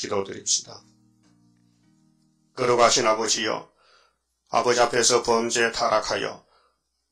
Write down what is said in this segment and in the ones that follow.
기도드립시다. 걸어가신 아버지여 아버지 앞에서 범죄 타락하여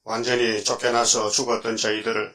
완전히 쫓겨나서 죽었던 저희들을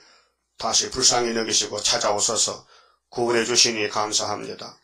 다시 불쌍히 여기시고 찾아오셔서 구원해 주시니 감사합니다.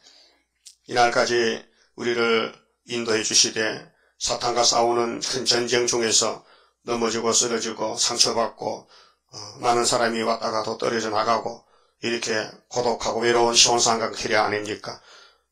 이날까지 우리를 인도해 주시되 사탄과 싸우는 큰 전쟁 중에서 넘어지고 쓰러지고 상처받고 어, 많은 사람이 왔다 가 도 떨어져 나가고 이렇게 고독하고 외로운 시온상강 길이 아닙니까?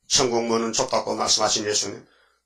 천국 문은 좁다고 말씀하신 예수님.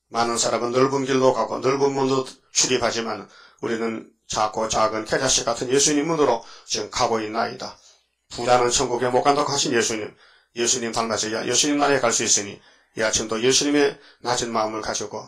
많은 사람은 넓은 길로 가고 넓은 문으로 출입하지만 우리는 작고 작은 캐자씨 같은 예수님 문으로 지금 가고 있나이다. 부자는 천국에 못 간다고 하신 예수님. 예수님 닮아서야 예수님 나라에 갈 수 있으니 이 아침도 예수님의 낮은 마음을 가지고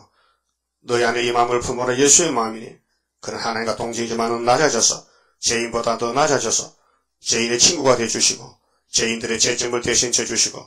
너희 안에 이 마음을 품어라 예수의 마음이니 그런 하나님과 동정이지만은 낮아져서 죄인보다 더 낮아져서 죄인의 친구가 되어주시고 죄인들의 죄점을 대신 져주시고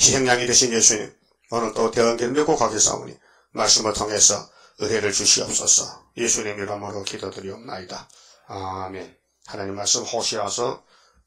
희생양이 되신 예수님 오늘 또 대언기를 메고 가겠사오니 말씀을 통해서 은혜를 주시옵소서 예수님 이름으로 기도드리옵나이다. 아멘 하나님 말씀 호시아서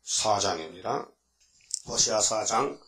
4장입니다. 호시아 4장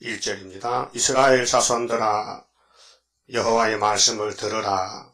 1절입니다. 이스라엘 자손들아 여호와의 말씀을 들으라.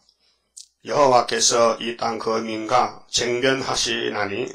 여호와께서 이 땅 거민과 쟁변하시나니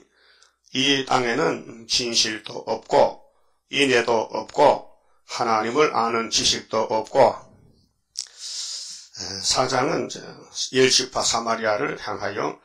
이 땅에는 진실도 없고 인애도 없고 하나님을 아는 지식도 없고 사장은 열지파 사마리아를 향하여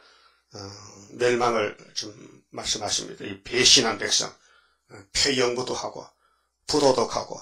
어, 멸망을 좀 말씀하십니다. 이 배신한 백성, 어, 폐영부도 하고 부도도 하고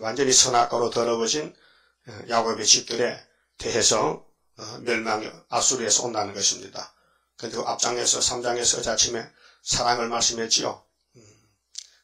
완전히 선악과로 더러워진 어, 야곱의 집들에 대해서 멸망 아수르에서 온다는 것입니다. 그리고 앞장에서 3장에서 자침에 사랑을 말씀했지요. 음,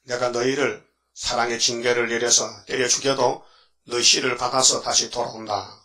내가 너희를 사랑의 징계를 내려서 때려 죽여도 너희 씨를 받아서 다시 돌아온다.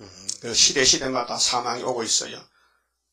음, 그 시대 시대마다 사망이 오고 있어요.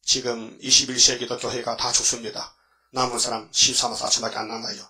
지금 21세기도 교회가 다 죽습니다. 남은 사람 13, 4천밖에 안 남아요.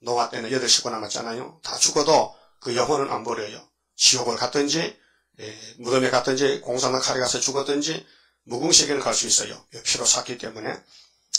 노아 때는 8 식구 남았잖아요. 다 죽어도 그 영혼은 안 버려요. 지옥을 갔든지 예, 무덤에 갔든지 공산당 칼에 가서 죽었든지 무궁세계를 갈 수 있어요. 피로 샀기 때문에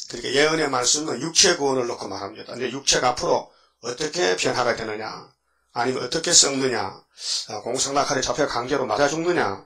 그러니까 예언의 말씀은 육체 구원을 놓고 말합니다. 근데 육체가 앞으로 어떻게 변화가 되느냐 아니면 어떻게 썩느냐 아, 공상낙하에 잡혀 강제로 맞아 죽느냐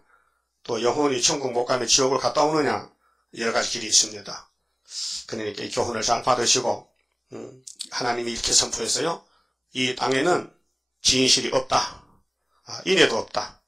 또 영혼이 천국 못 가면 지옥을 갔다 오느냐 여러 가지 길이 있습니다. 그러니까 이 교훈을 잘 받으시고 음, 하나님이 이렇게 선포했어요. 이 땅에는 진실이 없다. 아, 인애도 없다.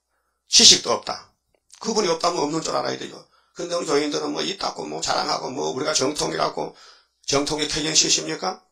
지식도 없다. 그분이 없다면 없는 줄 알아야 되죠. 근데 우리 교인들은 뭐 있다고 뭐 자랑하고 뭐 우리가 정통이라고 정통이 태견시십니까?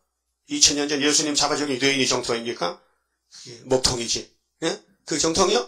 2000년 전 예수님 잡아주기 유대인이 정통입니까? 목통이지. 예? 그 정통이요?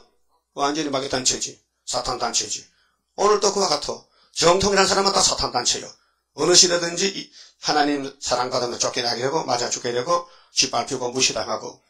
완전히 마귀 단체지. 사탄 단체지. 오늘도 그와 같아. 정통이라는 사람은 다 사탄 단체요. 어느 시대든지 하나님 사랑받으면 쫓겨나게 되고 맞아 죽게 되고 짓밟히고 무시당하고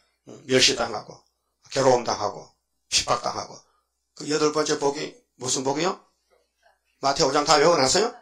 멸시당하고 괴로움당하고 핍박당하고 그 여덟 번째 복이 무슨 복이요? 마태오 5장 다 외워놨어요?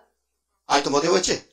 아직도 못 외웠지?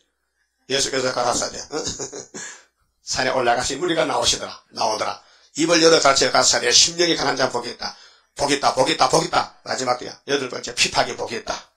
예수께서 가라사대 산에 올라가시 무리가 나오시더라. 나오더라. 입을 열어 닫혀 가사대 심령이 강한 자 보겠다. 보겠다 보겠다 보겠다. 마지막 때야. 여덟 번째 피파기 보겠다.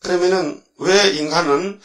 그러면은 왜 인간은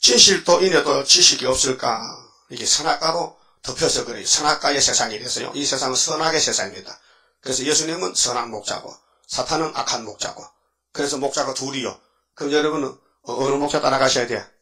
진실도 인애도 지식이 없을까? 이게 선악과로 덮여서 그래요 선악과의 세상이 됐어요. 이 세상은 선악의 세상입니다. 그래서 예수님은 선악 목자고 사탄은 악한 목자고. 그래서 목자가 둘이요. 그럼 여러분은 어느 목자 따라가셔야 돼 응?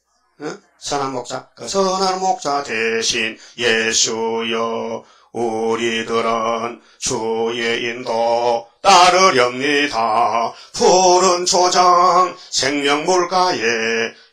선한 목자 그 선한 목자 대신 예수여 우리들은 주의 인도 따르렵니다. 푸른 초장 생명물가에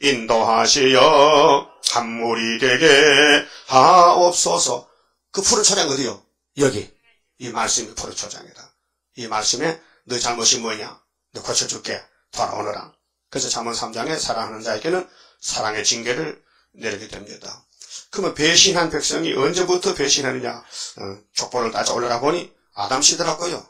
인도하시어 한물이 되게 하옵소서. 그 푸른 초장 어디요? 여기. 이 말씀이 푸른 초장이다. 이 말씀에 너 잘못이 뭐냐? 너 고쳐줄게. 돌아오너라. 그래서 잠언 3장에 사랑하는 자에게는 사랑의 징계를 내리게 됩니다. 그러면 배신한 백성이 언제부터 배신하느냐? 어, 족보를 따져 올라가 보니 아담 씨더라고요.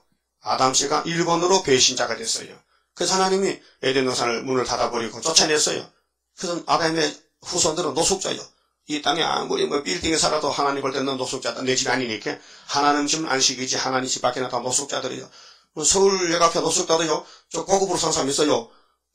아담 씨가 일본으로 배신자가 됐어요. 그래서 하나님이 에덴 노산을 문을 닫아버리고 쫓아냈어요. 그래서 아담의 후손들은 노숙자요. 이 땅에 아무리 뭐 빌딩에 살아도 하나님 볼 때는 노숙자다. 내 집이 아니니까 하나님 집 안식이지 하나님 집 밖에 나다 노숙자들이요. 뭐 서울 역 앞에 노숙자도요. 저 고급으로 산 사람 있어요.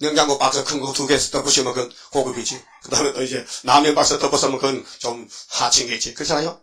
냉장고 박스 큰 거 두 개 덮으시면 그건 고급이지. 그 다음에 또 이제 라면 박스 덮었으면 그건 좀 하층이지. 그렇잖아요?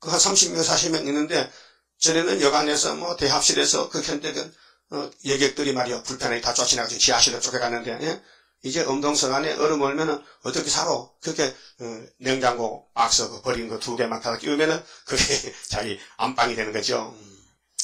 그 한 30명, 40명 있는데, 전에는 여관에서 뭐 대합실에서 그 현대근 어, 예객들이 말이요 불편하게 다 쫓아나가지고 지하실로 쫓겨갔는데 예? 이제 음동성 안에 얼음 얼면은 어떻게 살아? 그렇게 어, 냉장고 박스 그 버린 거 두 개만 다 끼우면은 그게 자기 안방이 되는 거죠.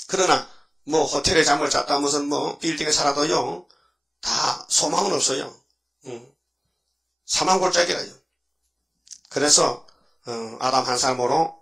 그러나 뭐 호텔에 잠을 잤다 무슨 뭐 빌딩에 살아도요 다 소망은 없어요. 음. 사망골짜기라요. 그래서 어, 아담 한 사람으로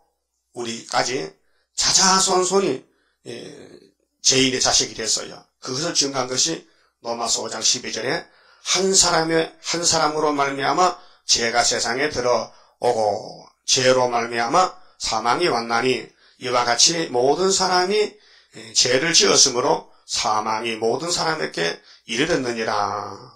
우리까지 자자손손이 예, 죄인의 자식이 됐어요. 그것을 증거한 것이 로마서 5장 12절에 한 사람의 한 사람으로 말미암아 죄가 세상에 들어오고 죄로 말미암아 사망이 왔나니 이와 같이 모든 사람이 예, 죄를 지었으므로 사망이 모든 사람에게 이르렀느니라.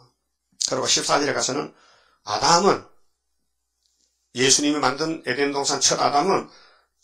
그리고 14절에 가서는 아담은 예수님이 만든 에덴 동산 첫 아담은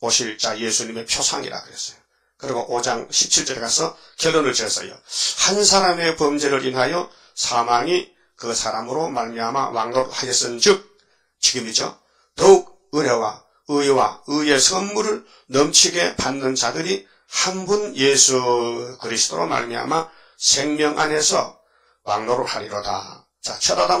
오실 자 예수님의 표상이라 그랬어요. 그리고 5장 17절에 가서 결론을 지었어요. 한 사람의 범죄를 인하여 사망이 그 사람으로 말미암아 왕노하였은즉 지금이죠. 더욱 은혜와 의와 의의 선물을 넘치게 받는 자들이 한 분 예수 그리스도로 말미암아 생명 안에서 왕노를 하리로다. 자, 첫아담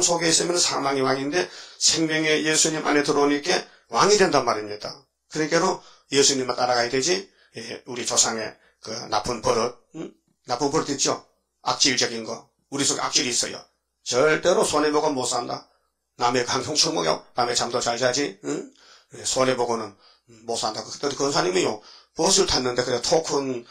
속에 있으면 사망이 왕인데 생명의 예수님 안에 들어오니까 왕이 된단 말입니다. 그러니까 예수님만 따라가야 되지. 예, 우리 조상의 그 나쁜 버릇, 응? 나쁜 버릇 있죠? 악질적인 거. 우리 속에 악질이 있어요. 절대로 손해보고 못 산다. 남의 강성 출목이요. 밤에 잠도 잘 자지. 응? 예, 손해보고는 못 산다. 그때 권사님이요. 버스를 탔는데 그래 토큰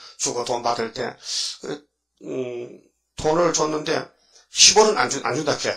주고 돈 받을 때 그래, 음, 돈을 줬는데 10원은 안, 준, 안 준다 캐.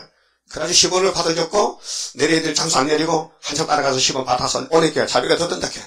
그래가지고 10원을 받아줬고 내려야 장수 안 내리고 한참 따라가서 10원 받아서 오니까 자비가 더 든다 캐.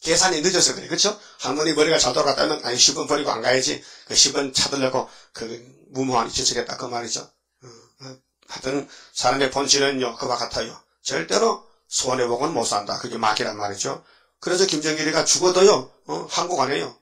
계산이 늦어서 그래. 그렇죠? 할머니 머리가 잘 돌아갔다면 아니 10원 버리고 안 가야지. 그 10원 찾으려고 그 무모한 짓을 했다 그 말이죠. 어, 어. 하여튼 사람의 본질은요 그와 같아요. 절대로 손해보고는 못 산다. 그게 막이란 말이죠. 그래서 김정일이가 죽어도요 어, 한국 안 해요.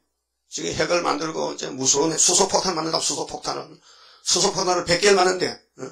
지금 핵을 만들고 이제 무서운 수소폭탄 만든다 수소폭탄을 수소폭탄을 100개를 만는데 어?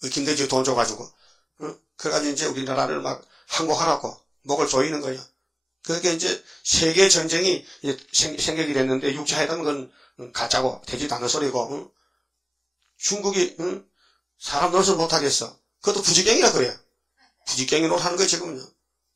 그 김대중 돈 줘가지고 어? 그래가지고 이제 우리나라를 막 항복하라고 목을 조이는 거예요. 그게 이제 세계 전쟁이 생, 생각이 됐는데 육자회담은 가짜고 되지도 않는 소리고 응? 중국이 응? 사람 노릇을 못하겠어. 그것도 부지경이라 그래요. 부지경이 노릇하는 거예요 지금은요.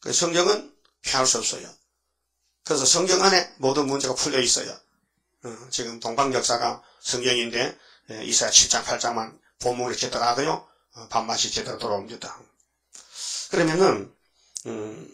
그 성경은 피할 수 없어요. 그래서 성경 안에 모든 문제가 풀려 있어요. 어, 지금 동방 역사가 성경인데 예, 이사야 7장 8장만 본문을 제대로 하고요. 어, 밥맛이 제대로 돌아옵니다. 그러면은 음,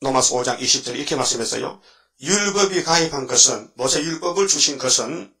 로마서 5장 20절 이렇게 말씀했어요. 율법이 가입한 것은 모세 율법을 주신 것은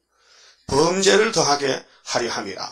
범죄를 더하게 하려 함이라.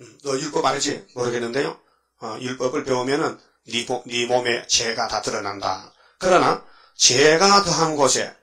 음, 너 율법 알지? 모르겠는데요. 어, 율법을 배우면은 네, 네 몸에 죄가 다 드러난다. 그러나 죄가 더한 곳에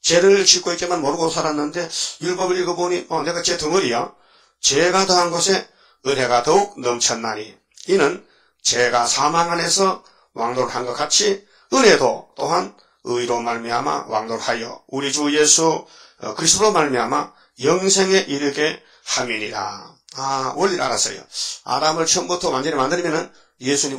죄를 짓고 있지만 모르고 살았는데 율법을 읽어보니 어, 내가 죄 덩어리야. 죄가 더한 곳에 은혜가 더욱 넘쳤나니 이는 죄가 사망 안에서 왕도를 것 같이 은혜도 또한 의로 말미암아 왕도하여 우리 주 예수 어, 그리스도 말미암아 영생에 이르게 함이니라. 아 원리를 알았어요. 아담을 처음부터 완전히 만들면 예수님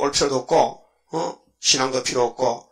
올 필요도 없고 어? 신앙도 필요 없고 어,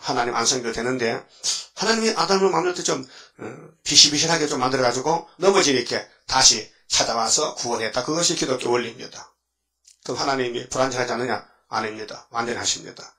하나님 안성도 되는데 하나님이 아담을 만들 때좀 어, 비실비실하게 좀 만들어가지고 넘어지니까 다시 찾아와서 구원했다. 그것이 기독교 원리입니다. 그럼 하나님이 불안정하지 않느냐? 아닙니다. 완전하십니다.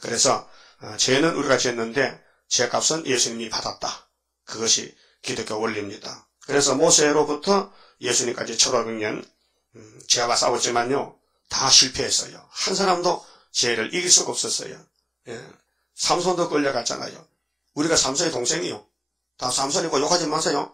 그래서 어, 죄는 우리가 지었는데 죄값은 예수님이 받았다. 그것이 기독교 원리입니다. 그래서 모세로부터 예수님까지 1500년 음, 죄와 싸웠지만요. 다 실패했어요. 한 사람도 죄를 이길 수가 없었어요. 예. 삼손도 끌려갔잖아요. 우리가 삼손의 동생이요. 다 삼손이고 욕하지 마세요.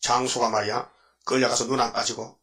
장수가 말이야. 끌려가서 눈 안 빠지고.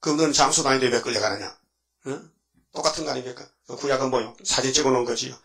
그는 장수도 아닌데 왜 끌려가느냐. 응? 똑같은 거 아닙니까? 그 구약은 뭐요? 사진 찍어 놓은 거지요.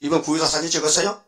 이번 구유사 사진 찍었어요?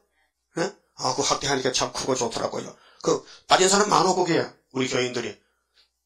예? 아, 그 확대하니까 참 크고 좋더라고요. 그, 빠진 사람 많어, 거기에. 우리 교인들이.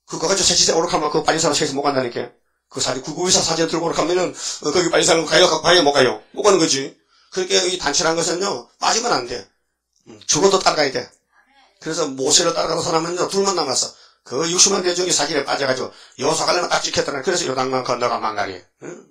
그거 가지고 세시세 오락하면 그 빠진 사람 셋이 못 간다니까. 그 사진, 구구유사 사진 들고 오락하면은, 어, 거기 빠진 사람 가요, 가요, 못 가요. 못 가는 거지. 그러니까 이 단체란 것은요, 빠지면 안 돼. 음, 죽어도 따라가야 돼. 그래서 모세를 따라가는 사람은요, 둘만 남았어. 그 60만 대중이 사진에 빠져가지고, 여사 가려면 딱 찍혔다는 그래서 요당만 건너가 망가리. 응?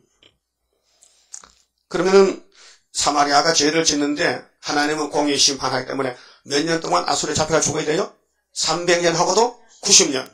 그러면은, 사마리아가 죄를 짓는데 하나님은 공의 심판하기 때문에 몇 년 동안 아수르에 잡혀가 죽어야 돼요? 300년 하고도 90년.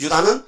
유다는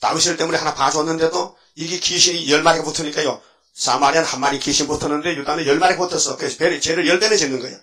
다윗을 때문에 하나 봐줬는데도 이게 귀신이 10마리가 붙으니까요. 사마리아는 한 마리 귀신 붙었는데 유다는 10마리 붙었어. 그래서 죄를 10배는 짓는 거예요.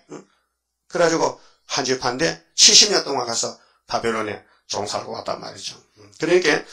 그래가지고 한 집 한데 70년 동안 가서 바벨론에 종살고 왔단 말이죠. 그러니까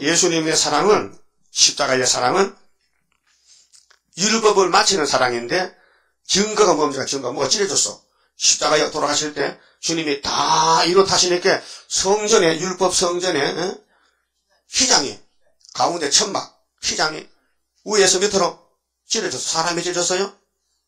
예수님의 사랑은 십자가의 사랑은 율법을 마치는 사랑인데 증거가 뭡니까? 증거가 뭐가 찔해줬어. 십자가에 돌아가실 때 주님이 다 이루타시니까 성전에 율법 성전에 휘장이 가운데 천막 휘장이 위에서 밑으로 찔해줬어. 사람이 찔렸어요?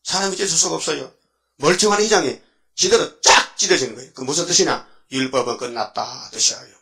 사람이 찔릴 수가 없어요. 멀쩡한 휘장이 지대로 쫙 찔러지는 거예요. 그 무슨 뜻이냐? 율법은 끝났다 뜻이에요.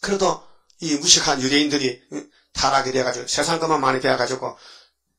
그래도 이 무식한 유대인들이 타락이 돼가지고 세상 것만 많이 배워가지고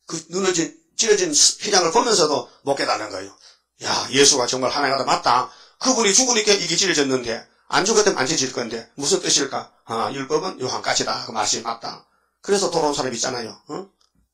그 눈을 찌러진 휘장을 보면서도 못 깨닫는 거예요. 야 예수가 정말 하나님과 맞다. 그분이 죽으니까 이게 찌러졌는데 안 죽었다면 안 찢어질 건데 무슨 뜻일까? 아, 율법은 요한까지다. 그 말씀이 맞다. 그래서 돌아온 사람 있잖아요. 어?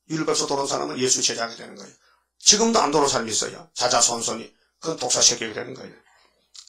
율법에서 돌아온 사람은 예수 제자하게 되는 거예요. 지금도 안 돌아온 사람이 있어요. 자자손손이. 그건 독사시키게 되는 거예요.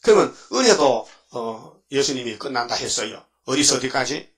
그러면 은혜도 어, 예수님이 끝난다 했어요. 어디서 어디까지?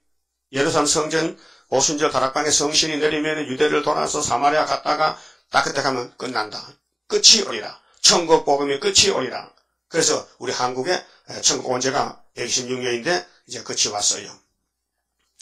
예루살렘 성전 오순절 다락방에 성신이 내리면 유대를 돌아서 사마리아 갔다가 딱 그때 가면 끝난다. 끝이 오리라. 천국 복음이 끝이 오리라. 그래서 우리 한국에 천국 온 지가 126년인데 이제 끝이 왔어요.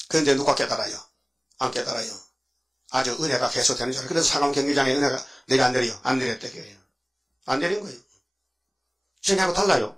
그런데 누가 깨달아요? 안 깨달아요. 아주 은혜가 계속되는 줄 알아요. 그래서 상암 경기장에 은혜가 내리 안 내려요? 안 내렸대, 교회는. 안 내린 거예요. 전하고 달라요.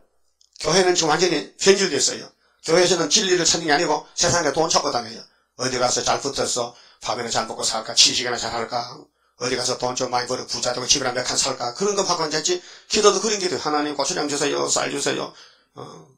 교회는 지금 완전히 변질됐어요. 교회에서는 진리를 찾는 게 아니고 세상에 돈 찾고 다녀요. 어디 가서 잘 붙었어. 밥이나 잘 먹고 살까? 취직이나 잘 할까? 어디 가서 돈 좀 많이 벌어 부자 되고 집이나 몇 칸 살까? 그런 거 받고 앉았지. 기도도 그런 기도. 하나님 고추장 주세요. 쌀 주세요. 어,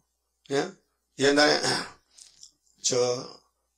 예? 옛날에 저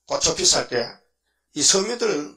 고추 비쌀 때이 서민들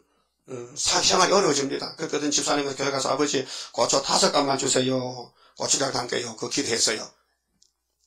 음, 사생활이 어려워집니다. 그랬더니 집사님이 교회 가서 아버지 고추 다섯 간만 주세요. 고추장 담게요. 그 기도했어요.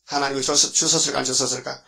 하나님이 주셨을까 안 주셨을까?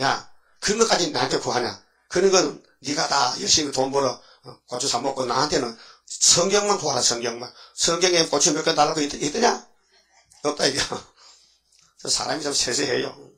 야 그런 것까지 나한테 구하냐? 그런 건 네가 다 열심히 돈 벌어 어, 고추 사 먹고 나한테는 성경만 구하라 성경만 성경에 고추 몇 개 달라고 있, 있더냐? 없다 이게 사람이 좀 세세해요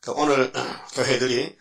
그 오늘 어, 교회들이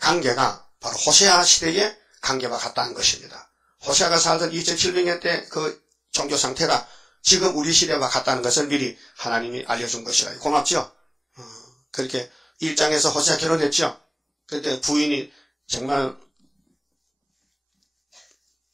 관계가 바로 호세아 시대의 관계와 같다는 것입니다 호세아가 살던 2700년 때 그 종교 상태가 지금 우리 시대와 같다는 것을 미리 하나님이 알려준 것이라 고맙죠 어, 그렇게 일장에서 호세아 결혼했죠 그때 부인이 정말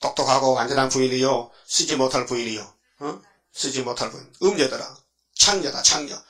똑똑하고 완전한 부인이요. 쓰지 못할 부인이요. 어? 쓰지 못할 부인. 음녀더라. 창녀다, 창녀.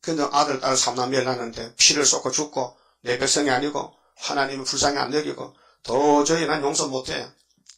근데 아들, 딸 삼남매를 낳는데 피를 쏟고 죽고 내 백성이 아니고 하나님은 불쌍히 안 여기고 도저히 난 용서 못해.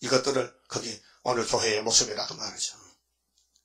이것들을 거기 오늘 교회의 모습이라고 말이죠.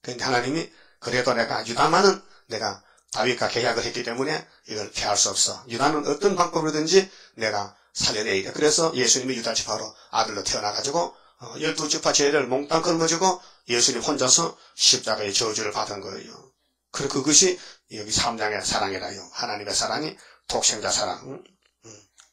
그런데 하나님이 그래도 내가 유다만은 내가 다윗과 계약을 했기 때문에 이걸 피할 수 없어. 유다는 어떤 방법으로든지 내가 살려내야 돼. 그래서 예수님이 유다 지파로 아들로 태어나가지고 어, 열두 지파 죄를 몽땅 걸머지고 예수님 혼자서 십자가의 저주를 받은 거예요. 그리고 그것이 여기 3장의 사랑이라요. 하나님의 사랑이 독생자 사랑.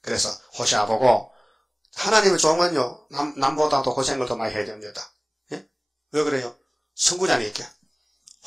그래서 호시아 보고 하나님의 종은요 남, 남보다도 고생을 더 많이 해야 됩니다. 예? 왜 그래요? 선구자니까.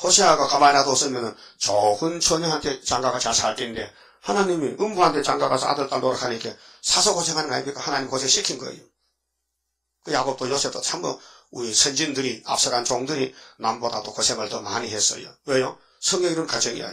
호시아가 가만히 놔뒀으면 좋은 처녀한테 장가가 잘살 텐데 하나님이 음부한테 장가가서 아들 딸 노력하니까 사서 고생하는 거 아닙니까? 하나님 고생시킨 거예요. 그 야곱도 요셉도 참 뭐 우리 선진들이 앞서간 종들이 남보다도 고생을 더 많이 했어요. 왜요? 성경 이런 가정이에요.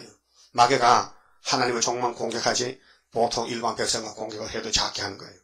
마귀가 하나님의 종만 공격하지 보통 일반 백성과 공격을 해도 작게 하는 거예요.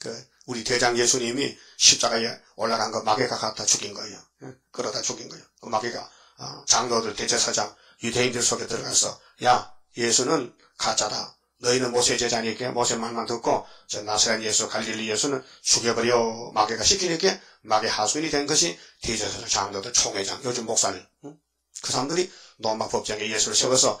응? 그 우리 대장 예수님이 십자가에 올라간 거 마귀가 갖다 죽인 거예요. 응? 그러다 죽인 거예요. 그 마귀가 어, 장로들 대제사장 유대인들 속에 들어가서 야 예수는 가짜다. 너희는 모세 제자니까 모세 말만 듣고 저 나사렛 예수 갈릴리 예수는 죽여버려 마귀가 시키니까 마귀 하수인이 된 것이 대제사장 장로들 총회장 요즘 목사님 응? 그 사람들이 노마 법정에 예수를 세워서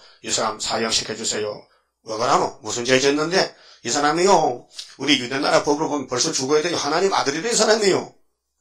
이 사람 사형시켜주세요. 왜 그러노? 무슨 죄 졌는데 이 사람이요 우리 유대 나라 법으로 보면 벌써 죽어야 돼요. 하나님 아들이된 사람이요.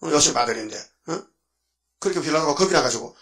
요셉 아들인데 응? 그렇게 빌라도가 겁이 나가지고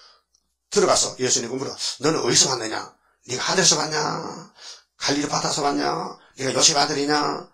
들어가서 예수님 물어 너는 어디서 왔느냐? 네가 하늘에서 왔냐? 갈리를 받아서 왔냐? 네가 요셉 아들이냐?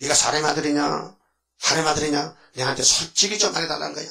네가 사렘 아들이냐? 하렘 아들이냐? 내한테 솔직히 좀 말해달라는 거야.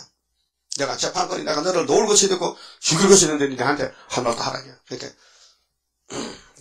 내가 재판권이 내가 너를 놓을 것이 되고 죽일 것이 있는데 내한테 한 말도 하라냐. 그렇게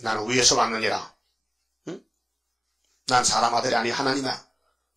나는 위에서 왔느니라. 응? 난 사람 아들이 아니 하나님이야.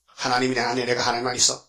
하나님이 내 안에 내가 하나님만 있어.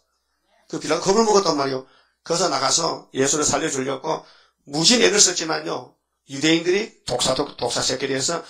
그 빌라도 겁을 먹었단 말이요. 그래서 나가서 예수를 살려주려고 무진 애를 썼지만요. 유대인들이 독사, 독, 독사 새끼리 해서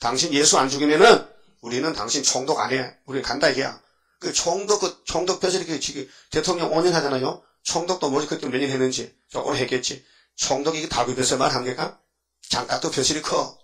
당신 예수 안 죽이면은 우리는 당신 총독 안 해. 우리 간다 이게야. 그 총독, 그 총독 벼슬이 그 지금 대통령 5년 하잖아요. 총독도 뭐지 그때 몇 년 했는지 조금 했겠지. 총독이 이게 벼슬만 합니까? 장갑도 벼슬이 커.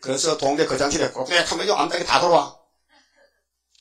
그래서 동네 거장실에 꼬백하면 안짝이 다 돌아와.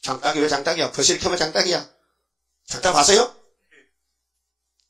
장딱이 왜 장딱이야? 벼슬이 크면 장딱이야. 장딱 봤어요?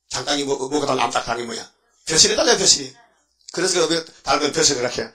장딱이 뭐, 뭐가 달라 암딱당이 뭐야? 벼슬이 달라요, 벼슬이. 그래서 그 달면 벼슬 이렇게.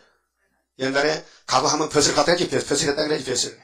옛날에 가구 하면 벼슬 갖다 해야지, 벼슬 갖다 그래야지, 벼슬.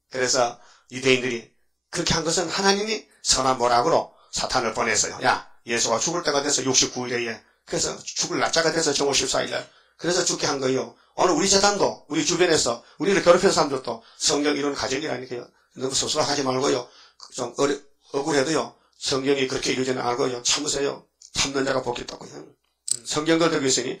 그래서 유대인들이 그렇게 한 것은 하나님이 선한 모락으로 사탄을 보냈어요. 야, 예수가 죽을 때가 돼서 69일에 그래서 죽을 날짜가 돼서 정오 14일날 그래서 죽게 한 거예요. 오늘 우리 재단도 우리 주변에서 우리를 괴롭힌 사람들도 성경 이론 가정이라니까요. 너무 섭섭하지 말고요. 좀 어려, 억울해도요. 성경이 그렇게 이루어지는 알고요. 참으세요. 참는 자가 복이 있다고요. 음, 성경 걸들고 있으니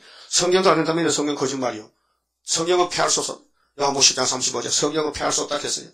성경도 안 된다면 성경 거짓말이요. 성경은 피할 수 없어. 야뭐 10장 35절 성경은 피할 수 없다 했어요.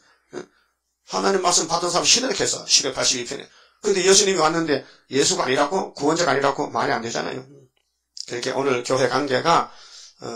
하나님 말씀 받은 사람 신을 했어. 1082편에. 근데 예수님이 왔는데 예수가 아니라고 구원자가 아니라고 말이 안 되잖아요. 그렇게 오늘 교회 관계가 어,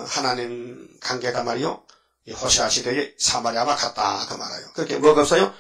하나님 관계가 말이요. 호시아 시대의 사마리아와 같다 그 말이에요. 그렇게 뭐가 없어요?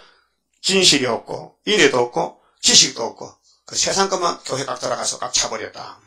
진실이 없고 인애도 없고 지식도 없고 그 세상 것만 교회 각 들어가서 각 차버렸다.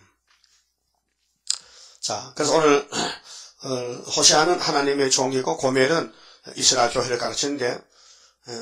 자, 그래서 오늘 어, 호시아는 하나님의 종이고 고멜은 이스라엘 교회를 가르치는데 어,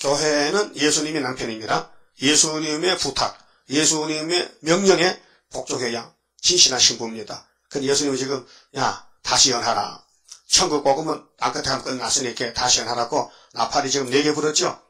교회는 예수님이 남편입니다. 예수님의 부탁, 예수님의 명령에 복종해야 진실한 신부입니다. 근데 예수님은 지금 야 다시 연하라. 천국 복음은 땅끝에 가면 끝났으니까 다시 연하라고 나팔이 지금 네 개 불었죠.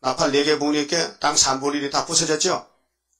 나팔 네 개 부니까 땅 3분의 1이 다 부서졌죠.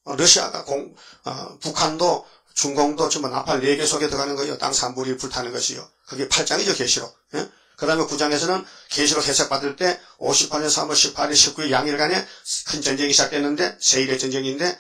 어, 러시아가 공, 어, 북한도 중공도 전부 나팔 4개 속에 들어가는 거예요. 땅 3분의 1 불타는 것이요. 그게 8장이죠, 계시록. 예? 그 다음에 9장에서는 계시록 해석받을 때 58년 3월 18일 19일 양일간에 큰 전쟁이 시작됐는데 세일의 전쟁인데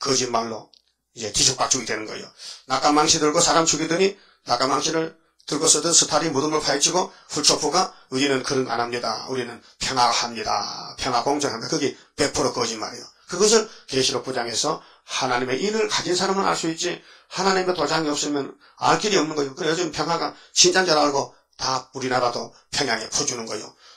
거짓말로 이제 뒤죽박죽이 되는 거예요. 낙가망치 들고 사람 죽이더니 낙가망치를 들고 서든 스타리 무덤을 파헤치고 훌초프가 우리는 그런 거안 합니다. 우리는 평화합니다. 평화 공정합니다. 그게 100% 거짓말이에요. 그것을 계시록 9장에서 하나님의 인을 가진 사람은 알 수 있지 하나님의 도장이 없으면 알 길이 없는 거예요. 그래서 요즘 평화가 진짠 줄 알고 다 우리나라도 평양에 퍼주는 거예요.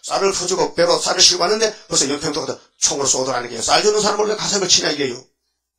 쌀을 퍼주고 배로 쌀을 싣고 왔는데 벌써 연평도가 총으로 쏘더라는 게요. 쌀 주는 사람을 왜 가슴을 치냐 이게요.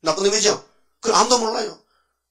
나쁜 놈이죠. 그 아무도 몰라요.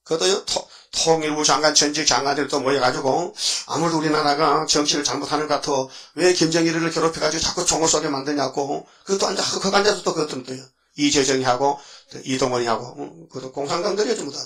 그것도 통일부 장관, 전직 장관들이 또 모여가지고 아무래도 우리나라가 정치를 잘못하는 것 같아. 왜 김정일을 괴롭혀가지고 자꾸 총을 쏘게 만드냐고. 그것도 앉아, 그 앉아서 또 그것도 또요. 이재정이 하고 이동원이 하고 그것도 공산당들이요 전부 다.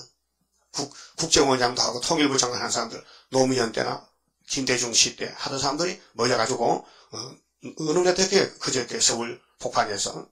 국, 국정원장도 하고 통일부 장관 한 사람들 노무현 때나 김대중 시때 하던 사람들이 모여가지고 어, 은은했게 그저께 서울 폭판에서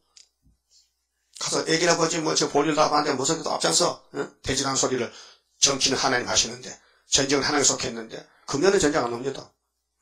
가서 보지 뭐저 볼일도 하고 하는데 무슨 또 앞장서 어? 대지란 소리를 정치는 하나님 하시는데 전쟁은 하나님 속했는데 금년에 전쟁 안 옵니다.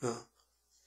어.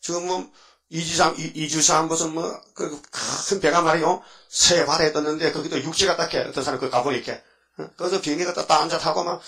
지금 뭐 이주삼 이주삼 무슨 뭐그 큰 배가 말이요 새 발에 떴는데 거기도 육지가 딱해 어떤 사람 그 가보니까 어? 거기서 비행기 갖다 딱 앉아 타고 막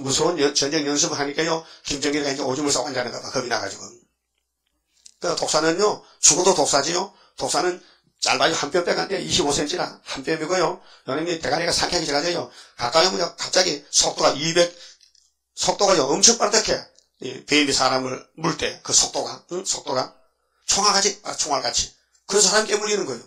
무서운 전쟁 연습을 하니까요 김정일이 이제 오줌을 싸고 앉아는가 봐 겁이 나가지고 그 독사는요 죽어도 독사지요 독사는 짧아요. 한 뼘 빼간데 25cm라 한 뼘이고요. 여러분이 대가리가 상쾌하게 작아져요. 가까이 오면 갑자기 속도가 200, 속도가 엄청 빠르게 베이비 사람을 물 때 그 속도가, 응? 속도가 총알같이, 아, 총알같이. 그래서 사람이 깨물리는 거예요.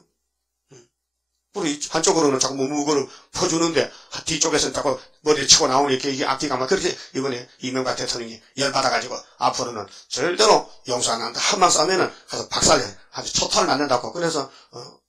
우리 한쪽으로는 자꾸 무무거를 퍼주는데 뒤쪽에서는 자꾸 머리를 치고 나오니까 이게 앞뒤가 막 그렇게 이번에 이명박 대통령이 열받아가지고 앞으로는 절대로 용서 안 한다. 한방 쏴면은 가서 박살내. 아주 초토를 맞는다고. 그래서 어,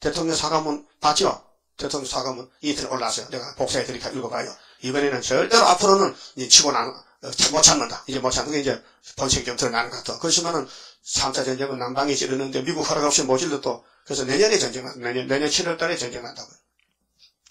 대통령 사과문 봤죠? 대통령 사과문 이틀 올라왔어요. 내가 복사해드리니까 읽어봐요. 이번에는 절대로 앞으로는 치고 나, 어, 못 참는다. 이제 못 참는 게 이제 본색이 좀 드러나는 것 같아. 그렇지만은 3차 전쟁은 남방이 지르는데 미국 허락 없이 못 질러도 그래서 내년에 전쟁, 내년, 내년 7월 달에 전쟁한다고요.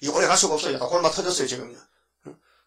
이 오래 갈 수가 없어요. 골마 터졌어요, 지금요.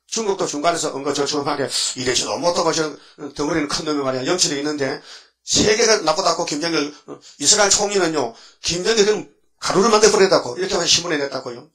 중국도 중간에서 은거저축하게 이래저래 못하고 저 덩어리는 큰 놈이 말이야. 영치도 있는데 세계가 나쁘다 고 김정일 이스라엘 총리는요. 김정일은 가루를 만들어 버렸다고 이렇게 신문에 냈다고요.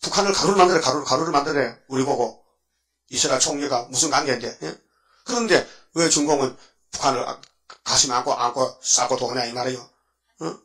북한을 가루를 만들어, 가루를, 가루를 만들어. 우리 보고. 이스라엘 총리가 무슨 관계인데. 예? 그런데 왜 중공은 북한을 가슴에 안고, 안고, 싸고 도냐, 이 말이에요. 어?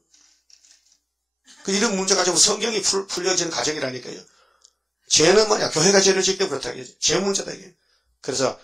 그 이런 문제 가지고 성경이 풀, 풀려지는 과정이라니까요. 죄는 뭐냐? 교회가 죄를 짓기 그렇다. 죄 문제다, 이게. 그래서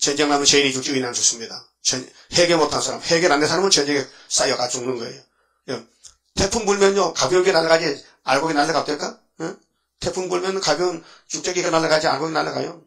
전쟁 나면 죄인이 죽지 의인은 죽습니다. 전, 해결 못한 사람, 해결 안 된 사람은 전쟁에 쌓여가 죽는 거예요. 예. 태풍 불면요, 가벼운게 날아가지, 알곡이 날아가 될까? 응? 태풍 불면 가벼운 죽재기가 날아가지, 알곡이 날아가요.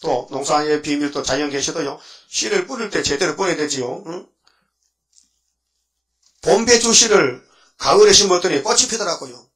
또, 농사의 비밀 또 자연 계시도요, 씨를 뿌릴 때 제대로 뿌려야 되지요. 응? 봄 배추 씨를 가을에 심었더니 꽃이 피더라고요.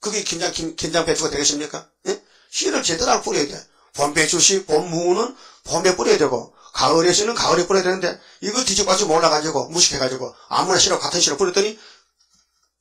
그게 김장, 김, 김장 배추가 되겠습니까? 예? 씨를 제대로 뿌려야 돼. 봄 배추 씨, 봄 무는 봄에 뿌려야 되고, 가을에 씨는 가을에 뿌려야 되는데, 이거 뒤집어서 몰라가지고, 무식해가지고, 아무나 씨로 같은 씨로 뿌렸더니,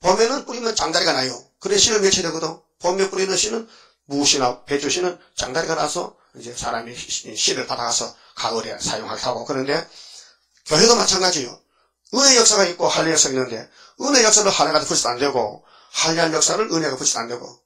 봄에는 뿌리면 장다리가 나요. 그래 씨를 맺혀야 되거든. 봄에 뿌리는 씨는 배추 씨는 장다리가 나서, 이제 사람이 씨를 받아가서 가을에 사용하게 하고, 그런데, 교회도 마찬가지요. 은혜 역사가 있고 할례 역사가 있는데 은혜 역사를 할례가 붙이도 안 되고 할례한 역사를 은혜가 붙이도 안 되고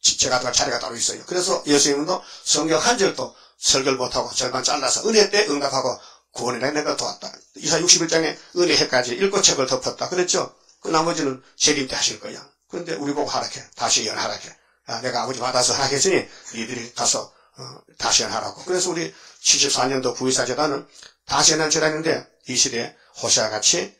제가 들 차례가 따로 있어요. 그래서 예수님도 성경 한 절도 설교를 못하고 절반 잘라서 은혜 때 응답하고 구원이라 내가 도왔다. 이사 61장에 은혜 해까지 읽고 책을 덮었다. 그랬죠? 그 나머지는 재림 때 하실 거야. 그런데 우리 보고 하락해. 다시 연하락해. 아, 내가 아버지 받아서 하락했으니 이들이 가서 어, 다시 연하라고. 그래서 우리 74년도 부의사 재단은 다시 연한 재단인데 이 시대에 호시아 같이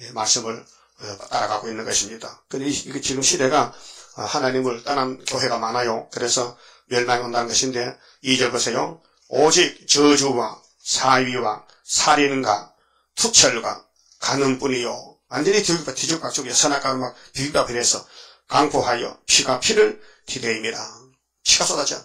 예, 말씀을 어, 따라가고 있는 것입니다. 근데 이, 지금 시대가 어, 하나님을 떠난 교회가 많아요. 그래서 멸망이 온다는 것인데 2절 보세요. 오직 저주와 사위와 살인과 투철과 가는뿐이요. 완전히 뒤죽박죽에 선악과로 막 비빔밥을 해서 강포하여 피가 피를 기대입니다. 피가 쏟아져.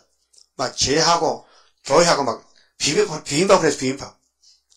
막 죄하고 교회하고 막 비빔밥, 비빔밥을 해서 비빔밥.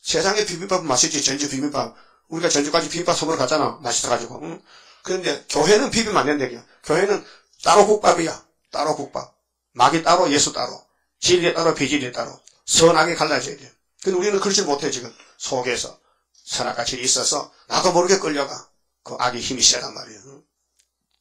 세상에 비빔밥은 맛있지. 전주 비빔밥. 우리가 전주까지 비빔밥 선으로 갔잖아. 맛있어가지고. 응? 그런데 교회는 비빔 안 된다고요. 교회는 따로 국밥이야. 따로 국밥. 막이 따로 예수 따로. 진리 따로 비진리 따로. 선악에 갈라져야 돼. 근데 우리는 그러지 못해 지금. 속에서. 선악같이 있어서 나도 모르게 끌려가. 그 악의 힘이 세단 말이에요.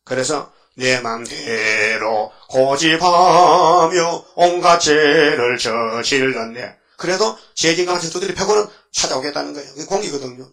그래서 내 맘대로 고집하며 온갖 죄를 저질렀네. 그래도 죄진강한 두들이 패고는 찾아오겠다는 거예요. 그게 공이거든요.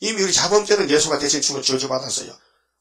이미 우리 자범죄는 예수가 대신 죽을 저주받았어요.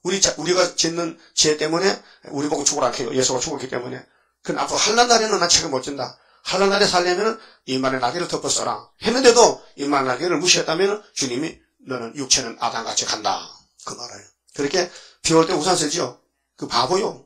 우리, 자, 우리가 짓는 죄 때문에 우리 보고 죽으라 해요. 예수가 죽었기 때문에. 그럼 앞으로 한란 날에는 난 책을 못 진다. 한란 날에 살려면은 이만의 날개를 덮어 써라. 했는데도 이만의 날개를 무시했다면 주님이 너는 육체는 아담같이 간다. 그 말이에요. 그렇게 비 올 때 우산 쓰지요. 그 바보요.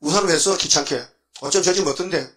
우산을 해서 귀찮게. 어쩜 저지 못던데.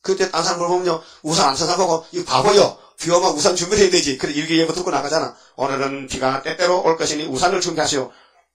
그때 딴 사람 물어보면요. 우산 안 써서 보고, 이거 바보요. 비 오면 우산 준비해야 되지. 그래, 일기예보 듣고 나가잖아. 오늘은 비가 때때로 올 것이니 우산을 준비하시오.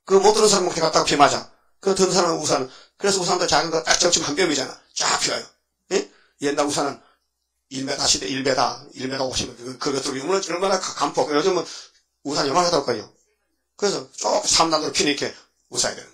그 못 들은 사람은 비 갔다고 비 맞아. 그 든 사람은 우산. 그래서 우산도 작은 거 딱 적치면 한 뼘이잖아. 쫙 피어요. 예? 옛날 우산은 1m 시대 1m, 1m 50, 그, 그것들이 얼마나 간폭. 요즘은 우산 요만하다고 거요. 그래서 쭉 삼단으로 피니까 웃어야 되는.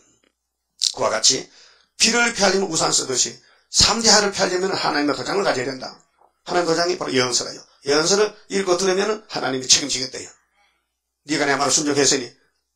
그와 같이 비를 피하려면 우산 쓰듯이 삼대하를 피하려면 하나님의 도장을 가져야 된다. 하나님 도장이 바로 예언서라요. 예언서를 읽고 들으면 하나님이 책임지겠대요. 네가 내 말을 순종했으니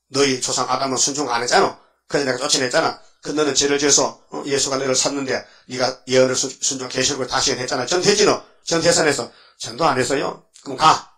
너희 조상 아담은 순종 안 했잖아. 그래서 내가 쫓아냈잖아. 그 너는 죄를 지어서 어, 예수가 너를 샀는데 네가 예언을 순종 계시록을 다시 했잖아. 전 되지 너. 전 대산에서 전도 안 했어요. 그럼 가.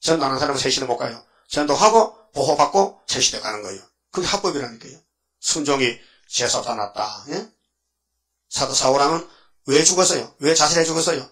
전도 안 한 사람은 세시는 못 가요. 전도하고 보호받고 세시대 가는 거예요. 그게 합법이라니까요. 순종이 제사도 났다. 예? 사도 사울왕은 왜 죽었어요? 왜 자살해 죽었어요?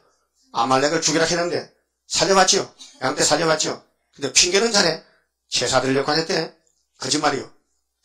아말렉을 죽이라 했는데 살려봤지요. 양때 살려봤지요. 근데 핑계는 잘해. 제사 드리려고 하셨대. 거짓말이요.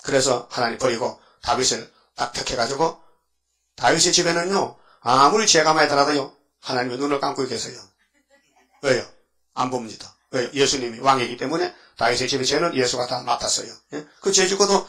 그래서 하나님 버리고 다윗을 딱 택해가지고 다윗의 집에는요. 아무리 죄가 많이 들어도요. 하나님의 눈을 감고 계세요. 왜요? 안 봅니다. 왜요? 예수님이 왕이기 때문에 다윗의 집의 죄는 예수가 다 맡았어요. 예? 그죄 짓고도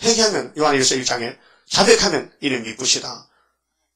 회개하면 요한일서 1장에 자백하면 이는 미쁘시다.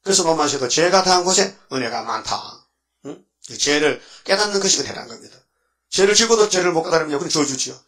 그래서 로마서도 죄가 당한 곳에 은혜가 많다. 응? 죄를 깨닫는 것이 은혜란 겁니다. 죄를 지고도 죄를 못 깨달으면 그건 저주지요.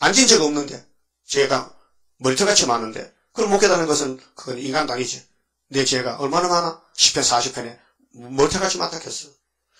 앉은 죄가 없는데 죄가 멀터같이 많은데 그걸 못 깨닫는 것은 그건 인간당이지. 내 죄가 얼마나 많아? 10편 40편에 멀터같이 많다 했어.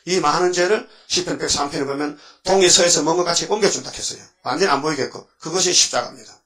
이 많은 죄를 10편 103편에 보면 동이 서에서 먼 것 같이 옮겨준다 했어요. 완전히 안 보이겠고 그것이 십자가입니다.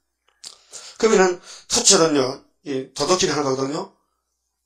그러면은 투철은요 이 도덕질이 하는 거거든요.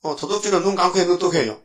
어, 도둑질은 눈 감고 해, 눈 뜨고 해요.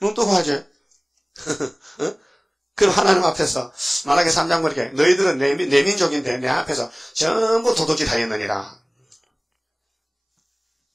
눈 뜨고 하지. 어? 그럼 하나님 앞에서 만약에 삼장거리게 너희들은 내, 내 민족인데 내 앞에서 전부 도둑질 하였느니라.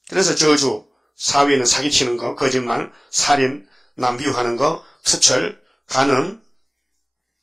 그래서 저주, 사위는 사기치는 거, 거짓말, 살인, 남비유하는 거, 수철, 간음.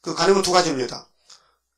그 간음은 두 가지입니다.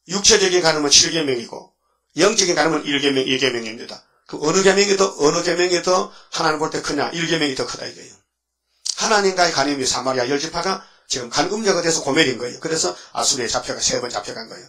육체적인 간음은 7계명이고 영적인 간음은 1계명, 2계명입니다. 그 어느 계명이 더 어느 계명이 더 하나님 볼 때 크냐? 1계명이 더 크다 이거예요. 하나님과의 간음이 사마리아 열지파가 지금 간음녀가 돼서 고멜인 거예요. 그래서 아수리에 잡혀가 세 번 잡혀간 거예요.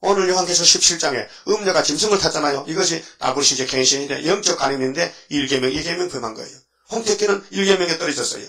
오늘 요한계서 17장에 음녀가 짐승을 탔잖아요. 이것이 나불시제 갱신인데 영적 간음인데 1계명, 2계명 범한 거예요. 홍태기는 1계명에 떨어졌어요.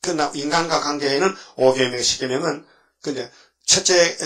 그러나 인간과 관계에는 5계명, 10계명은 근데 첫째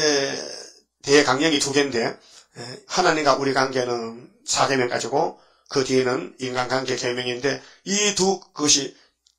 대강령이 두 개인데 하나님과 우리 관계는 4계명까지고 그 뒤에는 인간관계 계명인데 이 두 것이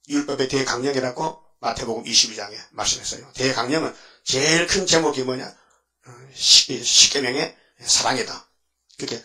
율법의 대강령이라고 마태복음 22장에 말씀했어요. 대강령은 제일 큰 제목이 뭐냐? 어, 십계명의 사랑이다. 그렇게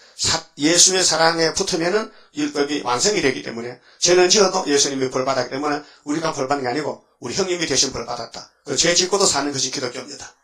예수의 사랑에 붙으면은 율법이 완성이 되기 때문에 저는 지어도 예수님이 벌 받았기 때문에 우리가 벌 받는 게 아니고 우리 형님이 대신 벌 받았다. 죄 짓고도 사는 것이 기독교입니다.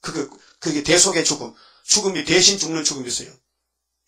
그게, 그게 대속의 죽음. 죽음이 대신 죽는 죽음이 있어요.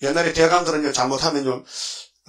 옛날에 대감들은요, 잘못하면요,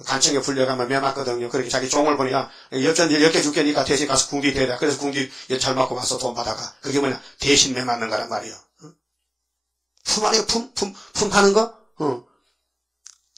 간청에 불려가면 매 맞거든요. 그렇게 자기 종을 보니까 여전 10개 줄게니까 대신 가서 궁디 대라. 그래서 궁디 잘 맞고 가서 돈 받아가. 그게 뭐냐? 대신 매 맞는 거란 말이에요. 품 아니에요? 품? 품? 품 파는 거? 어.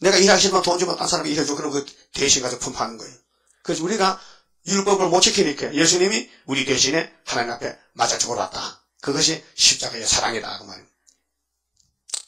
내가 일하기 싫으면 돈 주면 딴 사람이 일해줘. 그럼 그 대신 가서 품 파는 거예요. 그래서 우리가 율법을 못 지키니까 예수님이 우리 대신에 하나님 앞에 맞아 죽어놨다. 그것이 십자가의 사랑이다. 그 말입니다.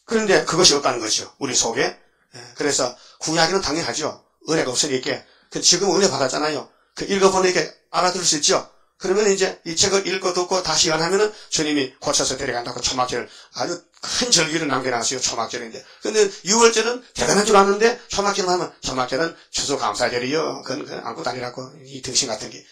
그런데 그것이 없다는 거죠. 우리 속에. 예, 그래서 구약에는 당연하죠. 은혜가 없으니까. 그 지금 은혜 받았잖아요. 그 읽어보니까 알아들을 수 있죠. 그러면 이제 이 책을 읽고 듣고 다시 연하면은 주님이 고쳐서 데려간다고 초막절 아주 큰 절기를 남겨놨어요. 초막절인데. 근데 6월절은 대단한 줄 아는데 초막절 하면 초막절은 추수감사절이요. 그건, 그건 안고 다니라고 이 등신 같은 게.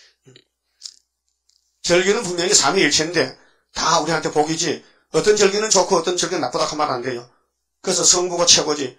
절기는 분명히 삼위일체인데 다 우리한테 복이지. 어떤 절기는 좋고 어떤 절기는 나쁘다 하면 안 돼요. 그래서 성부가 최고지.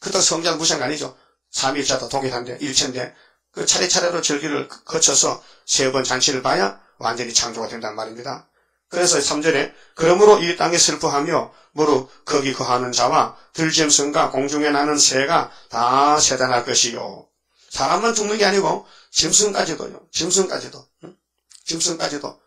그렇다고 성장 무시한 거 아니죠. 삼일자도 동일한데 일체인데 그 차례차례로 절기를 거쳐서 세 번 잔치를 봐야 완전히 창조가 된단 말입니다. 그래서 3절에 그러므로 이 땅에 슬퍼하며 무릎 거기 거하는 자와 들짐승과 공중에 나는 새가 다 세단할 것이요. 사람만 죽는 게 아니고 짐승까지도요. 짐승까지도. 응? 짐승까지도.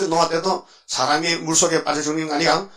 그 노아 때도 사람이 물속에 빠져 죽는 거 아니야?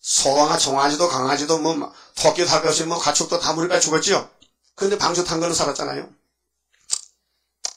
소가 종아지도 강아지도 뭐 토끼도 할 것이 뭐 가축도 다 물에 빠져 죽었지요. 그런데 방주 탄 거는 살았잖아요.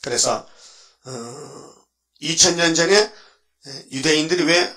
그래서 어, 2000년 전에 유대인들이 왜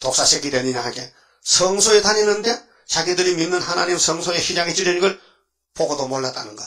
독사새끼 되느냐 하게 성소에 다니는데 자기들이 믿는 하나님 성소에 희장이 찌르는 걸 보고도 몰랐다는 거.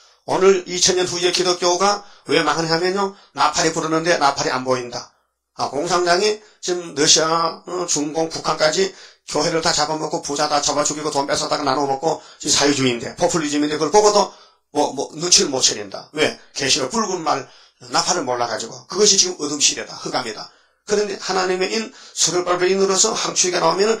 오늘 2000년 후에 기독교가 왜 망하냐면요. 나팔이 부르는데 나팔이 안 보인다. 아, 공산당이 지금 러시아, 어, 중공, 북한까지 교회를 다 잡아먹고 부자 다 잡아 죽이고 돈 뺏어다가 나눠 먹고 사회주의인데 포퓰리즘인데 그걸 보고도 뭐, 뭐 눈치를 못 차린다. 왜? 계시로 붉은 말 나팔을 몰라가지고 그것이 지금 어둠 시대다. 흑암이다. 그런데 하나님의 인 수를 밟을 인으로서 항추위가 나오면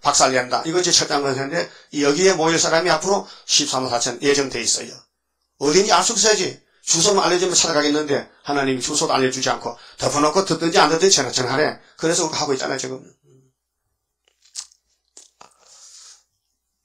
박살낸다. 이것이 첫장 건인데 여기에 모일 사람이 앞으로 13만 4천 예정돼 있어요. 어딘지 알 수 있어야지. 주소만 알려주면 찾아가겠는데 하나님이 주소도 알려주지 않고 덮어놓고 듣든지 안 듣든지 전화, 전화하래. 그래서 우리 하고 있잖아요 지금.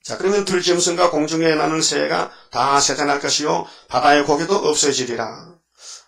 자 그러면 들짐승과 공중에 나는 새가 다 세단할 것이요 바다의 고기도 없어지리라.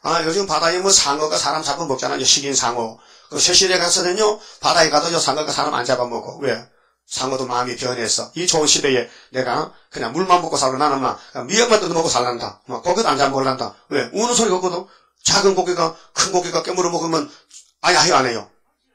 아 요즘 바다에 뭐 상어가 사람 잡아먹잖아요. 식인 상어. 그 세실에 가서는요 바다에 가도 상어가 사람 안 잡아먹어. 왜? 상어도 마음이 변해서 이 좋은 시대에 내가 그냥 물만 먹고 살고 나는 막 미역만 뜯어 먹고 살란다. 막 고기도 안 잡먹을란다. 왜? 우는 소리가 없거든. 작은 고기가 큰 고기가 깨물어 먹으면 아예 아예 안 해요.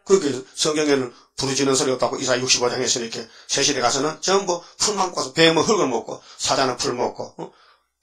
그렇게 성경에는 부르짖는 소리 없다고 이사 65장에서 이렇게 세실에 가서는 전부 풀만 먹고 뱀은 흙을 먹고 사자는 풀 먹고 어?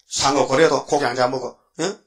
상어 고래도 고기 안 잡먹어. 예?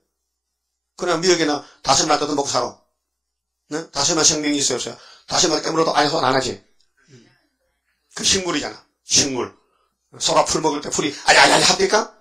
그냥 미역이나 다시마 뜯어 먹고 살아. 네? 다시마 생명이 있어요? 다시마 깨물어도 아예 손안 하지. 그 식물이잖아. 식물. 소가 풀 먹을 때 풀이 아야야야 합니까?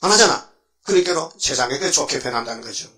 안 하잖아. 그러니까 세상에 그 좋게 변한다는 거죠.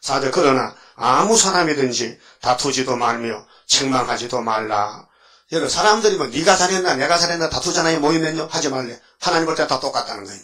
사절 그러나 아무 사람이든지 다투지도 말며 책망하지도 말라. 여러분 사람들이 뭐 네가 잘했나 내가 잘했나 다투잖아요 모이면요 하지 말래. 하나님 볼 때 다 똑같다는 거예요.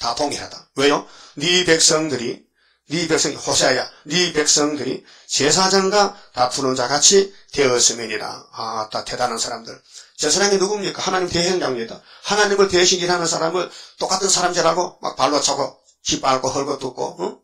다 동일하다. 왜요? 네 백성들이 네 백성이 호세아야 네 백성들이 제사장과 다투는 자 같이 되었으면이라. 아, 다 대단한 사람들. 제사장이 누굽니까? 하나님 대행장입니다. 하나님을 대신 일하는 사람을 똑같은 사람들하고 막 발로 차고 짓밟고 헐거 뜯고 응?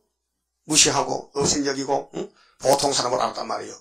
무시하고 없인여기고 응? 보통 사람을 알았단 말이에요.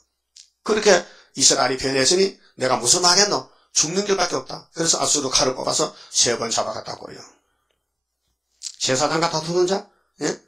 그렇게 이스라엘이 변했으니 내가 무슨 말했노? 죽는 길밖에 없다. 그래서 아수르 칼을 뽑아서 세 번 잡아갔다고요. 제사장 같아 두는 자? 예?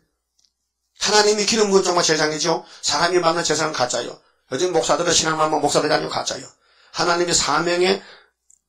하나님이 기름 부은 정말 제사장이죠. 사람이 만든 제사는 가짜요. 요즘 목사들은 신앙만 목사들이 아니고 가짜요. 하나님이 사명에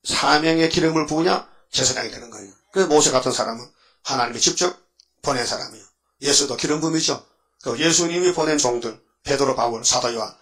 사명의 기름을 부으냐 제사장이 되는 거예요. 그래서 모세 같은 사람은 하나님이 직접 보낸 사람이에요. 예수도 기름 부음이죠. 그 예수님이 보낸 종들 베드로 바울 사도 요한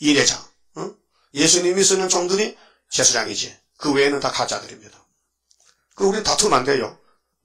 이례자 어? 예수님이 쓰는 종들이 제사장이지. 그 외에는 다 가짜들입니다. 그 우리 다투면 안 돼요.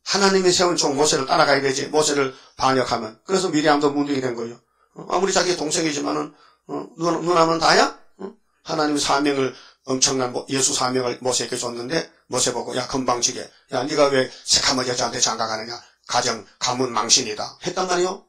하나님이 세운 종 모세를 따라가야 되지. 모세를 반역하면. 그래서 미리암도 문둥이 된 거예요. 어, 아무리 자기 동생이지만은 어, 누나는 다야? 어? 하나님의 사명을 엄청난 예수 사명을 모세에게 줬는데 모세 보고 야 금방지게 야 네가 왜 새카만 여자한테 장가가느냐 가정 가문 망신이다 했단 말이요.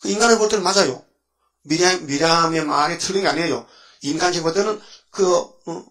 그 인간을 볼 때는 맞아요. 미리암, 미리암의 말이 틀린 게 아니에요. 인간식 볼 때는 그 어,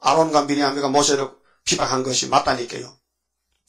아론과 미리암이가 모세를 비박한 것이 맞다니까요.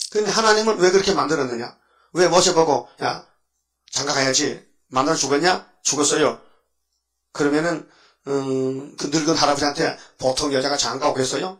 그런데 하나님은 왜 그렇게 만들었느냐? 왜 모세 보고 야 장가 가야지 만들어 죽었냐? 죽었어요. 그러면은 음, 그 늙은 할아버지한테 보통 여자가 장가 오겠어요?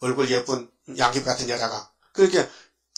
얼굴 예쁜 양귀비 같은 여자가 그렇게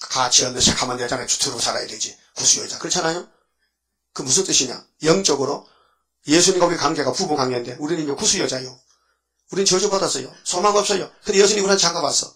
같이 없는 새카만 여자는 주투로 살아야 되지 구수 여자 그렇잖아요? 그 무슨 뜻이냐? 영적으로 예수님과 우리 관계가 부부 관계인데 우리는 이제 구수 여자요. 우린 저주받았어요. 소망 없어요. 근데 예수님 우리한테 장가봤어.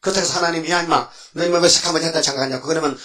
그렇다고 해서 하나님이 야 임마 너 임마 왜 잠깐만 했다 장가냐고 그러면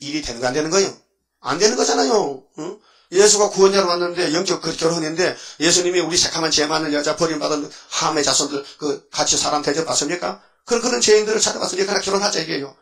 일이 되는 거 안 되는 거예요? 안 되는 거잖아요. 응? 예수가 구원자로 왔는데 영적 그 결혼인데 예수님이 우리 새카만 죄 많은 여자 버림받은 함의 자손들 그 같이 사람 대접받습니까? 그런 그런 죄인들을 찾아봤으니까 하나 결혼하자 이게요.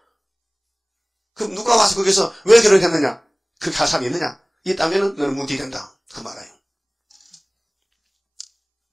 그럼 누가 와서 거기서 왜 결혼했느냐? 할 사람이 있느냐? 있다면 너는 문제된다. 그 말이에요.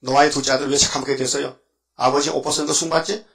노아의 둘째 아들 왜 착함하게 됐어요? 아버지 오퍼선도 숭봤지?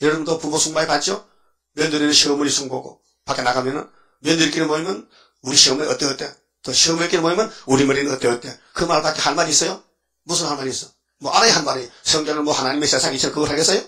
여러분도 부모 숭바에 봤죠? 며느리는 시어머니 숭보고 밖에 나가면은 며느리끼리 모이면 우리 시어머니 어때 어때? 또 시어머니끼리 모이면 우리 머리는 어때 어때? 그 말밖에 할 말이 있어요? 무슨 할 말이 있어? 뭐 알아야 할 말이 성경을 뭐 하나님의 세상이 있어 그걸 하겠어요?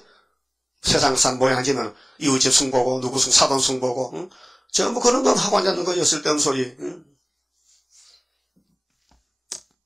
세상 산 모양지는 이웃집 숭보고 누구 숭 사돈 숭보고 응? 전부 그런 건 하고 앉았는 거예요 쓸데없는 소리 응?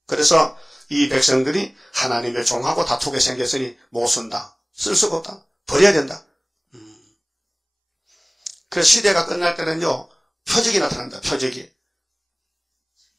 그래서 이 백성들이 하나님의 종하고 다투게 생겼으니 못 쓴다. 쓸 수가 없다. 버려야 된다. 음. 그 시대가 끝날 때는요, 표적이 나타난다, 표적이.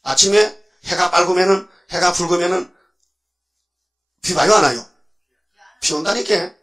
아침에 해가 빨구면은, 해가 붉으면은, 비 많이 와나요? 비 온다니까.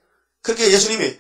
그렇게 예수님이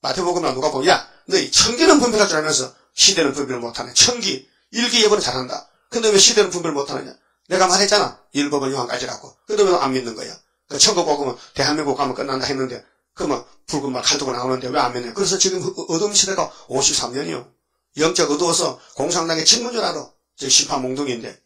마태복음에 누가 보면, 야, 너희 천기는 분별할 줄 알면서 시대는 분별 못하네. 천기, 일기 예보는 잘한다. 근데 왜 시대는 분별 못하느냐? 내가 말했잖아. 율법은 요한까지라고. 근데 왜 안 믿는 거야? 그 천국 복음은 대한민국 가면 끝난다 했는데 그러면 붉은 말 칼두고 나오는데 왜 안 믿냐? 그래서 지금 어둠 시대가 53년이요. 영적 어두워서 공산당의 친문줄 알아. 즉 심판몽둥인데.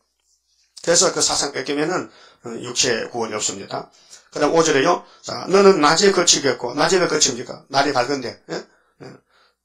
그래서 그 사상 뺏기면은 어, 육체 구원이 없습니다. 그 다음 5절에요. 자, 너는 낮에 거치겠고, 낮에 왜 거칩니까? 날이 밝은데, 예? 예.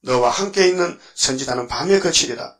너와 함께 있는 선지자는 밤에 거치리다.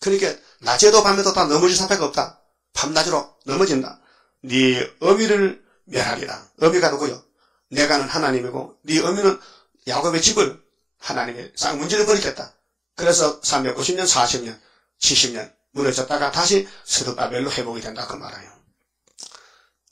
그러니까, 낮에도 밤에도 다 넘어질 수밖에 없다. 밤낮으로 넘어진다. 네 어미를 멸하리라. 어미가 누구요? 내가는 하나님이고 네 어미는 야곱의 집을 하나님의 쌍문지를 버리겠다. 그래서 350년, 40년, 70년 무너졌다가 다시 스드바벨로 회복이 된다 그 말이에요.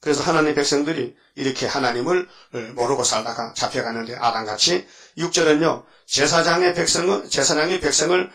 그래서 하나님 백성들이 이렇게 하나님을 모르고 살다가 잡혀가는데 아담같이 6절은요 제사장의 백성은 제사장의 백성을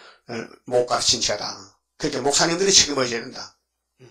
못 가르친 죄다. 그렇게 목사님들이 책임을 져야 된다.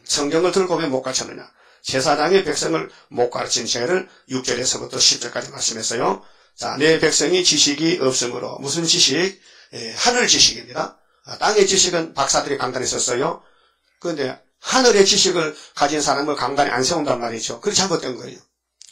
성경을 들고 왜 못 가르쳤느냐? 제사장의 백성을 못 가르친 죄를 6절에서부터 10절까지 말씀했어요. 자, 내 백성이 지식이 없으므로 무슨 지식? 예, 하늘 지식입니다. 아, 땅의 지식은 박사들이 강단에 썼어요. 그런데 하늘의 지식을 가진 사람을 강단에 안 세운단 말이죠. 그게 잘못된 거예요.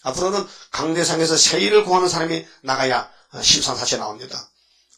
앞으로는 강대상에서 세일을 구하는 사람이 나가야 심산사체 나옵니다.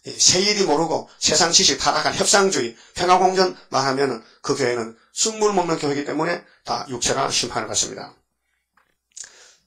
예, 세일이 모르고 세상 지식 타락한 협상주의, 평화공전 말하면 그 교회는 쑥물 먹는 교회이기 때문에 다 육체가 심판을 받습니다.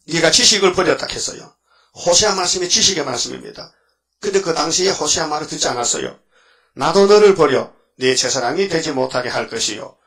네가 지식을 버렸다 했어요. 호세아 말씀이 지식의 말씀입니다. 근데 그 당시에 호세아 말을 듣지 않았어요. 나도 너를 버려 내 제사장이 되지 못하게 할 것이요.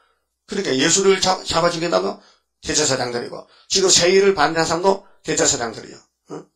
그러니까 예수를 잡, 잡아주겠다고 대제사장들이고 지금 세일을 반대한 사람도 대제사장들이요. 어?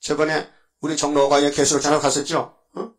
저번에 우리 종로가에 개수를 전화 갔었죠. 어?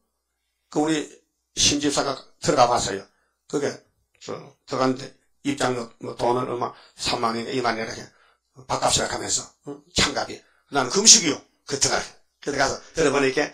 그 우리 신집사가 들어가 봤어요. 그게 저 들어갔는데 입장료 뭐 돈을 얼마 3만 원이나 2만 원이나 밥값을 하면서 어? 창갑이 나는 금식이요. 그 들어가 들어가서 들어보니까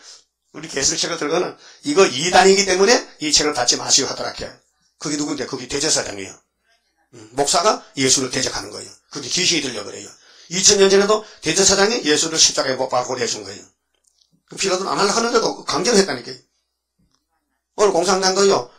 우리 개수 책을 들고는 이거 이단이기 때문에 이 책을 받지 마시오 하더라케. 그게 누군데? 그게 대제사장이에요. 음, 목사가 예수를 대적하는 거예요. 그게 귀신이 들려 그래요. 2000년 전에도 대제사장이 예수를 십자가에 못 박고 해준 거예요. 그 피라도는 안 하려고 하는데도 강제로 했다니까요. 오늘 공산당도요,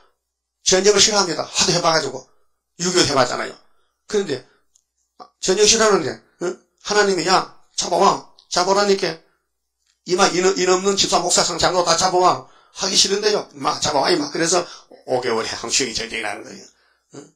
전쟁을 싫어합니다. 하도 해봐가지고. 6.25 해봤잖아요. 그런데, 전쟁 싫어하는데, 응? 하나님이, 야, 잡아와. 잡아라니까. 이마, 인, 인 없는 집사 목사상 장로 다 잡아와. 하기 싫은데요. 막 잡아와, 이마. 그래서 5개월에 항시이 전쟁이 나는 거예요. 응?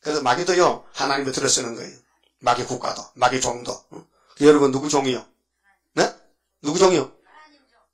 그래서 마귀도요, 하나님을 들어 쓰는 거예요. 마귀 국가도, 마귀 종도. 응? 여러분, 누구 종이요? 네? 누구 종이요?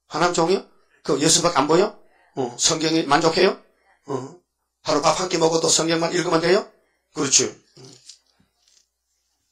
하나님 종이요? 그 예수밖에 안 보여? 어, 성경이 만족해요? 어, 하루 밥 한 끼 먹어도 성경만 읽으면 돼요? 그렇죠.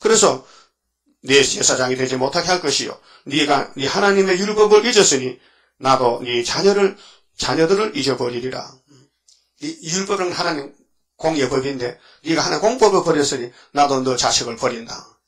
그래서 네 제사장이 되지 못하게 할 것이요. 네가 네 하나님의 율법을 잊었으니 나도 네 자녀를 자녀들을 잊어버리리라. 이 율법은 하나님 공예법인데 네가 하나님 공법을 버렸으니 나도 너 자식을 버린다.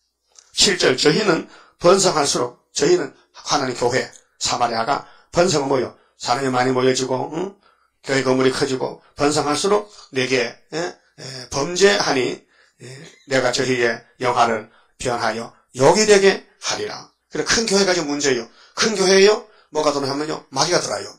7절 저희는 번성할수록 저희는 하나님 교회 사마리아가 번성을 모여 사람이 많이 모여지고 응? 교회 건물이 커지고 번성할수록 내게 에? 에, 범죄하니 에, 내가 저희의 영화를 변하여 욕이 되게 하리라. 그래 큰 교회가 좀 문제예요. 큰 교회에요. 뭐가 들어오면요 마귀가 들어요.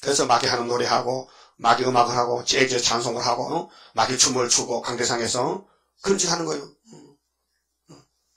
그래서 마귀 하는 노래하고 마귀 음악을 하고 재즈 찬송을 하고 어? 마귀 춤을 추고 강대상에서 그런 짓 하는 거예요.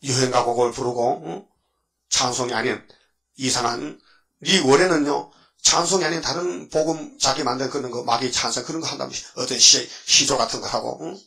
유행 가 곡을 부르고 어? 찬송이 아닌 이상한 네 원래는요 찬송이 아닌 다른 복음 자기 만든 그런 거 마귀 찬송 그런 거 한다면 어떤 시, 시조 같은 거 하고 응?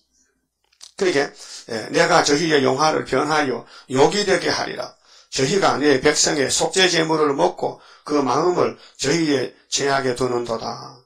그러게 예, 내가 저희의 영화를 변하여 욕이 되게 하리라 저희가 내 백성의 속죄 제물을 먹고 그 마음을 저희의 제약에 두는도다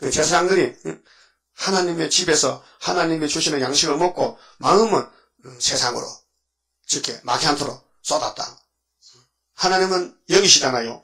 그 제사장들이 하나님의 집에서 하나님이 주시는 양식을 먹고 마음은 세상으로 즉게 마귀한테로 쏟았다 하나님은 영이시잖아요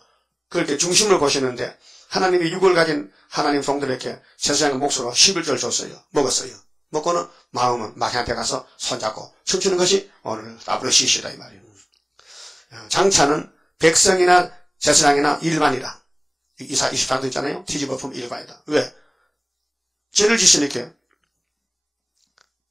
그렇게 중심을 보시는데 하나님이 육을 가진 하나님 종들에게 세상의 몫으로 11절 줬어요. 먹었어요. 먹고는 마음은 마귀한테 가서 손잡고 춤추는 것이 오늘 시시다 이 말이에요. 장차는 백성이나 제사장이나 일반이다. 이사 23도 있잖아요. 뒤집어품 일반이다. 왜? 죄를 지시니까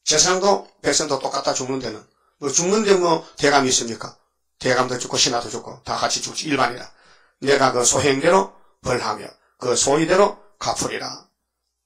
제사장도 백성도 똑같다 죽는 데는 뭐 죽는 데 뭐 대감이 있습니까? 대감도 죽고 신하도 죽고 다 같이 죽지 일반이라. 내가 그 소행대로 벌하며 그 소위대로 갚으리라.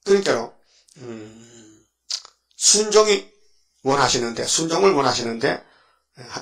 그러니까 음, 순종이 원하시는데 순종을 원하시는데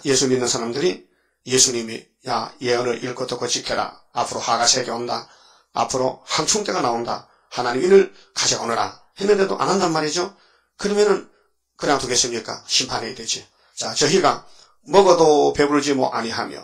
예수 믿는 사람들이 예수님이 야 예언을 읽고 듣고 지켜라. 앞으로 하가 세계 온다. 앞으로 항충 때가 나온다. 하나님 인을 가져오너라. 했는데도 안 한단 말이죠. 그러면은 그냥 두겠습니까? 심판해야 되지. 자 저희가 먹어도 배부르지 뭐 아니하며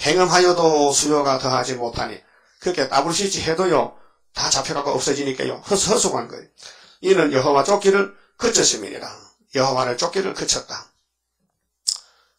행음하여도 수요가 더하지 못하니 그렇게 따블시지 해도요 다 잡혀가고 없어지니까요 허수, 허수한 거예요. 이는 여호와 쫓기를 그쳤음이니라. 여호와를 쫓기를 그쳤다.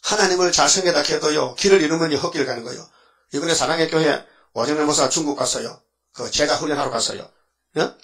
하나님을 잘 섬기다 해도요 길을 잃으면 헛길 가는 거예요. 이번에 사랑의 교회 오정래 모사 중국 갔어요. 그 제자 훈련하러 갔어요. 어?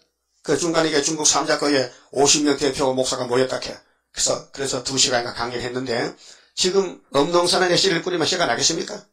그 중간에 이게 중국 삼자교회 50명 대표 목사가 모였다 해. 그래서 그래서 두 시간인가 강의를 했는데 지금 엄동산에 씨를 뿌리면 씨가 나겠습니까?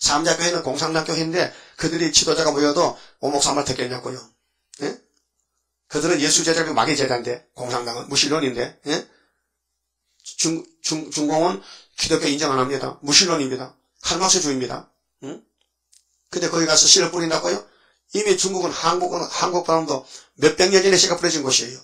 삼자교회는 공산당 교회인데 그들이 지도자가 모여도 오목삼을 듣겠냐고요. 예? 그들은 예수 제자고 마귀 제자인데 공산당은 무신론인데 예? 중, 중, 중공은 기독교 인정 안 합니다. 무신론입니다. 할막스주의입니다. 응? 근데 거기 가서 씨를 뿌린다고요? 이미 중국은 한국은 한국 사람도 몇백 년 전에 씨가 뿌려진 곳이에요.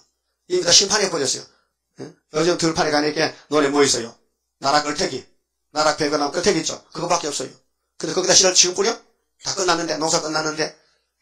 이미 다 심판해 버렸어요. 예? 요즘 들판에 가니까 노래 뭐 있어요? 나락 끌태기. 나락 배거나 끌태기 있죠. 그거밖에 없어요. 근데 거기다 씨를 지금 뿌려? 다 끝났는데, 농사 끝났는데,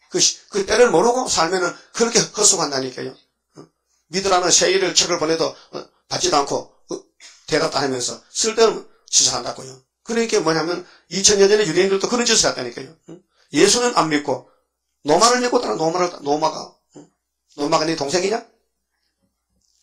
그, 그 때를 모르고 살면은 그렇게 헛수간다니까요. 어? 믿으라는 세일을 책을 보내도 어, 받지도 않고, 어, 대답도 하면서 쓸데없는 짓을 한다고요. 그러니까 뭐냐면, 2000년 전에 유대인들도 그런 짓을 했다니까요. 예수는 안 믿고, 노마를 믿고 따라 노마를, 노마가, 노마가 네 동생이냐?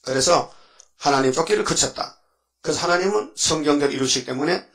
그래서 하나님 쫓기를 그쳤다. 그래서 하나님은 성경대로 이루시기 때문에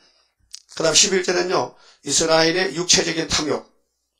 그 다음 11절은요. 이스라엘의 육체적인 탐욕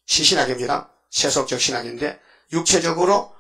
시신학입니다. 세속적 신학인데 육체적으로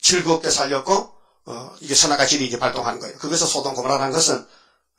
즐겁게 살렸고 어, 이게 선악과 질이 이제 발동하는 거예요. 그것서 소동 고발하는 것은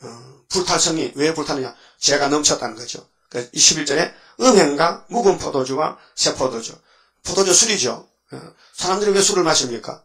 어, 불탈성이 왜 불타느냐? 죄가 넘쳤다는 거죠. 그 21절에 음행과 묵은 포도주와 새 포도주. 포도주 술이죠. 어, 사람들이 왜 술을 마십니까?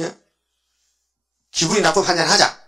예? 기분이 나쁘면 한잔 하자.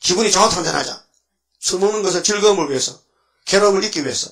기분이 좋아도 한잔 하자. 술 먹는 것은 즐거움을 위해서, 괴로움을 잊기 위해서.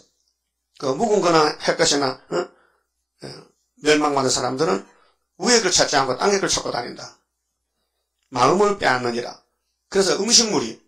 그 묵은 거나 할 것이나 어? 예, 멸망받은 사람들은 걸 찾지 않고 땅의 걸 찾고 다닌다. 마음을 빼앗느니라. 그래서 음식물이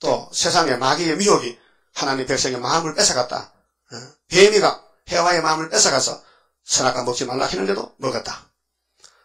또 세상의 마귀의 미혹이 하나님 백성의 마음을 뺏어갔다. 어? 뱀이가 해와의 마음을 뺏어가서 선악과 먹지 말라 했는데도 먹었다.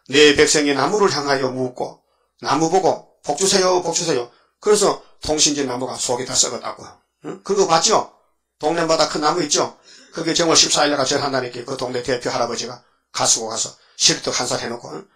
내 백성이 나무를 향하여 묻고 나무 보고 복주세요 복주세요. 그래서 통신진 나무가 속이 다 썩었다고. 응? 그거 봤죠? 동네마다 큰 나무 있죠? 그게 정월 14일날 절한다니까 그 동네 대표 할아버지가 가수고 가서 실도 한살 해놓고 응?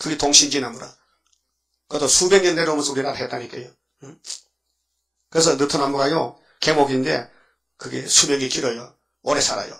그게 동신진 나무라. 그것도 수백 년 내려오면서 우리나라 했다니까요. 응? 그래서 느트나무가요 개목인데 그게 수명이 길어요. 오래 살아요.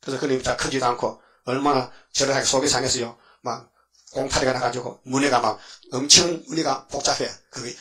그래서 그림이 다 크지도 않고 얼마나 저렴하게 속이 상해서요. 막 공파리가 나가지고 문해가 막 엄청 문해가 복잡해. 그게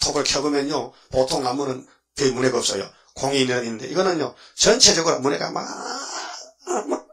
톡을 켜보면요. 보통 나무는 별 문해가 없어요. 있는데 이거는요. 전체적으로 문해가 막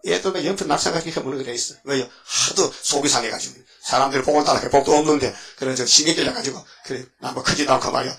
얘도 연필 낙상하게 문해가 돼 있어. 왜요? 하도 속이 상해가지고 사람들이 복을 따라해 복도 없는데 그런 저 신경 끌려가지고 그래 나무 크지도 않고 말이야.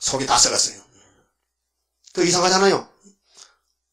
속이 다 썩었어요. 그 이상하잖아요.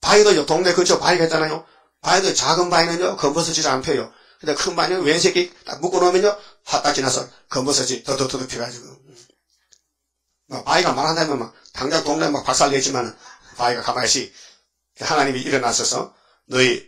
바위도요, 동네 근처 바위가 있잖아요. 바위도 작은 바위는요, 검버섯지를 안 펴요. 근데 큰 바위는 왼새끼 딱 묶어놓으면요, 화딱 지나서 검버섯이 더더더더 펴가지고. 막 바위가 말한다면 막, 당장 동네 막 박살 내지만 바위가 가만히 있 하나님이 일어나셔서 너희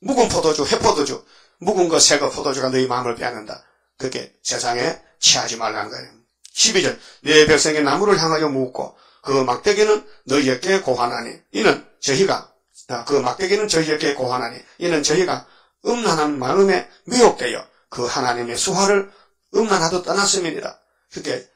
묵은 포도주, 회포도주, 묵은 거, 새거 포도주가 너희 마음을 빼앗는다. 그게 세상에 취하지 말라는 거예요. 12절 내 백성의 나무를 향하여 묻고 그 막대기는 너희에게 고하나니 이는 저희가 아, 그 막대기는 저희에게 고하나니 이는 저희가 음란한 마음에 미혹되어 그 하나님의 수화를 음란하도 떠났음이니라. 그게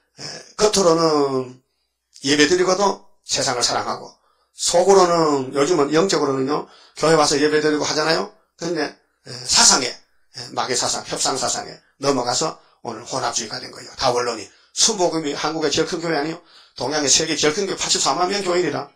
겉으로는 예배 드리고도 세상을 사랑하고 속으로는 요즘은 영적으로는요 교회 와서 예배 드리고 하잖아요. 그런데 사상에 마귀 사상, 협상 사상에 넘어가서 오늘 혼합주의가 된 거예요. 다 원론이 수복음이 한국의 제일 큰 교회 아니요? 동양의 세계 제일 큰 교회 84만 명 교인이라.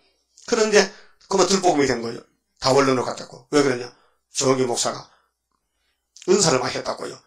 그런데 그만 들복음이 된 거예요. 다 원론으로 갔다고. 왜 그러냐? 정기 목사가 은사를 많이 했다고요.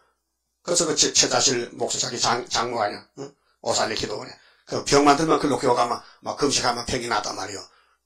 그래서 그 최자실 목사 자기 장, 장로 아니야. 응? 오살리 기도원에. 그 병만 들면 글로 교가면 막 금식하면 병이 나단 말이요.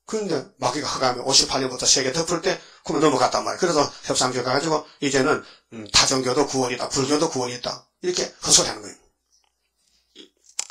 그런데 마귀가 허가하면 58년부터 세계 덮을 때 그만 넘어갔단 말이에요. 그래서 협상교 가가지고 이제는 음, 타종교도 구원이다. 불교도 구원이다. 이렇게 헛소리하는 거예요.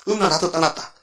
음란하도 떠났다.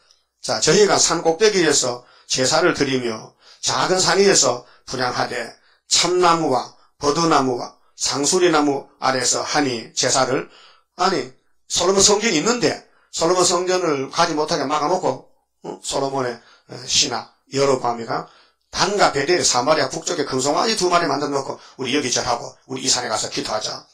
자, 저희가 산 꼭대기에서 제사를 드리며 작은 산 위에서 분양하되 참나무와 버드나무와 상수리나무 아래서 하니 제사를 아니 솔로몬 성전이 있는데 솔로몬 성전을 가지 못하게 막아놓고 어? 솔로몬의 신하 여로밤이가 단과 베델 사마리아 북쪽에 금송아지 두 마리 만들어 놓고 우리 여기 절하고 우리 이 산에 가서 기도하자.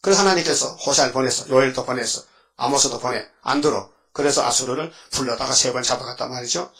그래서 하나님께서 호세를 보냈어. 요엘도 보냈어. 아모스도 보내. 안 들어. 그래서 아수르를 불러다가 세 번 잡아갔단 말이죠.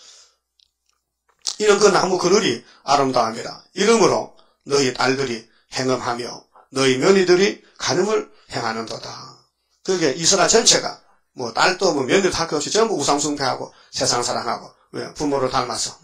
이런 그 나무 그늘이 아름다움이라. 이름으로 너희 딸들이 행음하며 너희 며느리들이 간음을 행하는도다. 그게 이스라엘 전체가 뭐 딸도 뭐 며느리도 할 것 없이 전부 우상숭배하고 세상 사랑하고 왜 부모를 닮아서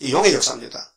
이 용의 역사입니다.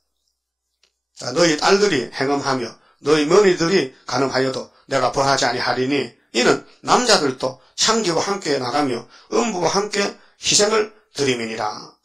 자, 너희 딸들이 행음하며 너희 며느리들이 간음하여도 내가 벌하지 아니하리니 이는 남자들도 창기와 함께 나가며 음부와 함께 희생을 드림이니라.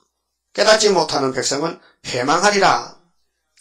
깨닫지 못하는 백성은 패망하리라.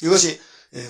이것이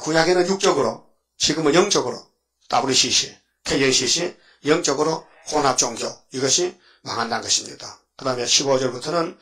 구약에는 육적으로 지금은 영적으로 WCC, KNCC 영적으로 혼합 종교 이것이 망한다는 것입니다. 그 다음에 15절부터는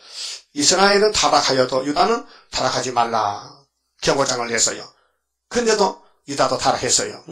이스라엘은 타락하여도 유다는 타락하지 말라 경고장을 냈어요. 근데도 유다도 타락했어요.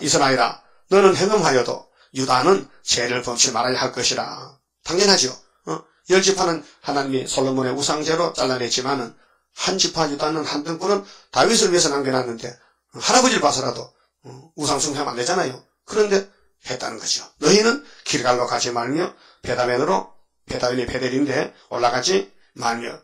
이스라엘아 너는 행음하여도 유다는 죄를 범치 말아야 할 것이라. 당연하죠. 어? 열 지파는 하나님이 솔로몬의 우상제로 잘라냈지만은 한 지파 유다는 한 등분은 다윗을 위해서 남겨놨는데 할아버지를 봐서라도 어, 우상 숭배하면 안 되잖아요. 그런데 했다는 거죠. 너희는 길갈로 가지 말며 베다벤으로 베다벤이 베델인데 올라가지 말며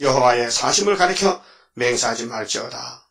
여호와의 사심을 가리켜 맹세하지 말지어다.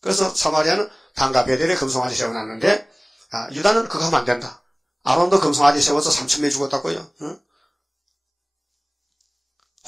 그래서 사마리아는 단과 베델에 금송아지 세워놨는데 아, 유다는 그거 하면 안 된다. 아론도 금송아지 세워서 3천명이 죽었다고요. 응?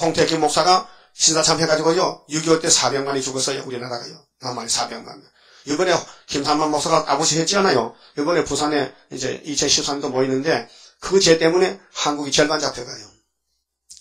홍태기 목사가 신사참 해가지고요. 6.25 때 400만이 죽었어요. 우리나라가요. 남한이 400만. 이번에 김삼만 목사가 아버지 했지 않아요. 이번에 부산에 이제 2013년도 모이는데 그 죄 때문에 한국이 절반 잡혀가요.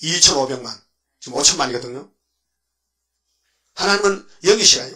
2,500만. 지금 5천만이거든요. 하나님은 여기시라요.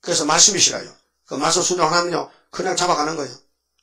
그래서 말씀이시라요. 그 말씀 순종하면요. 그냥 잡아가는 거예요.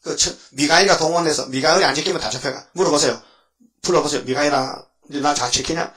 그 미가이가 동원해서 미가일이 안 지키면 다 잡혀가. 물어보세요. 불러보세요. 미가이라 나 잘 지키냐?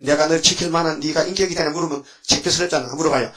내가 널 지킬 만한 네가 인격이 되냐 물으면 창피스럽잖아. 물어봐요.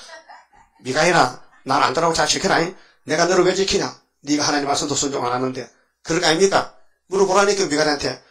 미가이라 난 안 따라오고 잘 지켜라. 내가 너를 왜 지키냐? 네가 하나님 말씀도 순종 안 하는데. 그럴 거 아닙니까? 물어보라니까 미가이한테.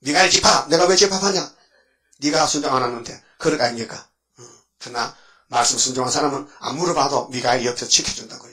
미가이 집합. 내가 왜 집합하냐? 네가 순종 안 하는데. 그럴 거 아닙니까? 그러나 말씀 순종한 사람은 안 물어봐도 미가이 옆에서 지켜준다고요.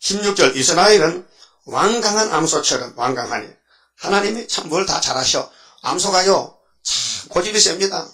16절 이스라엘은 완강한 암소처럼 완강하니 하나님이 참 뭘 다 잘하셔. 암소가요 참 고집이 셉니다.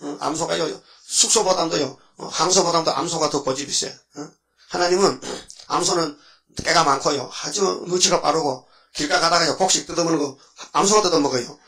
어, 암소가요 숙소보다도요 어, 항소보다도 암소가 더 고집이 세. 어? 하나님은 암소는 깨가 많고요 아주 눈치가 빠르고 길가 가다가요 곡식 뜯어먹는 거 암소가 뜯어먹어요.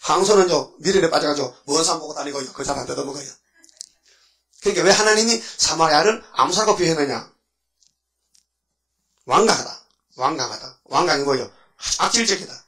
항소는요 미련에 빠져가지고 먼 산 보고 다니고요 그 사람 뜯어먹어요. 그러니까 왜 하나님이 사마리아를 암소라고 표현하냐? 완강하다. 완강하다. 완강이 뭐예요? 악질적이다.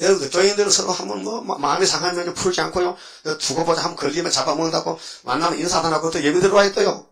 여러분들 교인들은 서로 한번 뭐 마음이 상하면 풀지 않고요. 두고 보자 한번 걸리면 잡아먹는다고 만나면 인사도 안 하고 또 예배 들어와 있어요.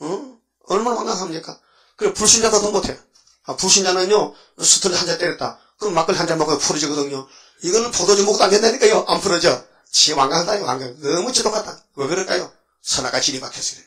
어? 얼마나 완강합니까? 그래 불신자도 더 못해. 아, 불신자는요 스트레스 한 잔 때렸다. 그럼 막걸리 한 잔 먹어요 풀어지거든요. 이거는 포도주 먹어도 안 된다니까요. 안 풀어져. 지 완강하다 완강. 너무 지독하다. 왜 그럴까요? 선악과 질이 박혔어요.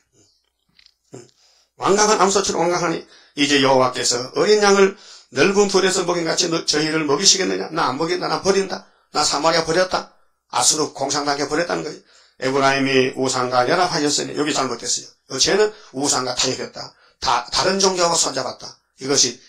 완강한 암소처럼 완강하니 이제 여호와께서 어린 양을 넓은 풀에서 먹인 같이 저희를 먹이시겠느냐? 나 안 먹인다. 나 버린다. 나 사마리아 버렸다. 아수르 공상당에 버렸다는 거예요. 에브라임이 우상과 연합하였으니 여기 잘못됐어요. 쟤는 우상과 타협했다. 다, 다른 종교하고 손잡았다. 이것이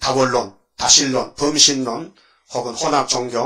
다원론, 다실론, 범신론, 혹은 혼합 종교,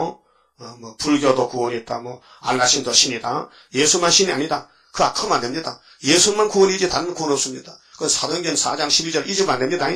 어, 뭐 불교도 구원이 있다, 뭐 알라신도 신이다, 예수만 신이 아니다. 크면 안 됩니다. 예수만 구원이지 다른 구원 없습니다. 그 사도행전 4장 12절 잊으면 안 됩니다.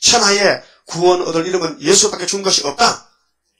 천하에 구원 얻을 이름은 예수밖에 준 것이 없다.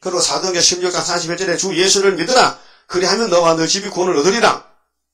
그리고 사도행전 16장 41절에 주 예수를 믿으라. 그리하면 너와 너 집이 구원을 얻으리라.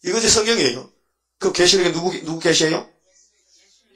이것이 성경이에요. 그 계시록에 누구 누구 계시예요?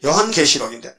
요한 계시록인데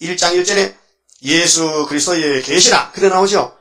1장 1절에 예수 그리스도의 계시라 그래 나오죠.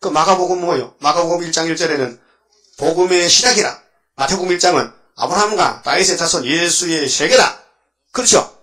그 마가복음 뭐예요? 마가복음 1장 1절에는 복음의 시작이라. 마태복음 1장은 아브라함과 다윗의 자손 예수의 세계라. 그렇죠?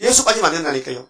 예수 빠지면 안 된다니까요.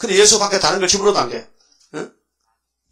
근데 예수 밖에 다른 걸 집어넣어도 안 돼. 응?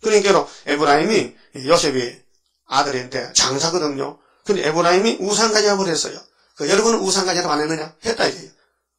그러니까 에브라임이 요셉이 아들인데 장사거든요. 근데 에브라임이 우상가작을 했어요. 그 여러분은 우상가작을 안 했느냐? 했다 이게요.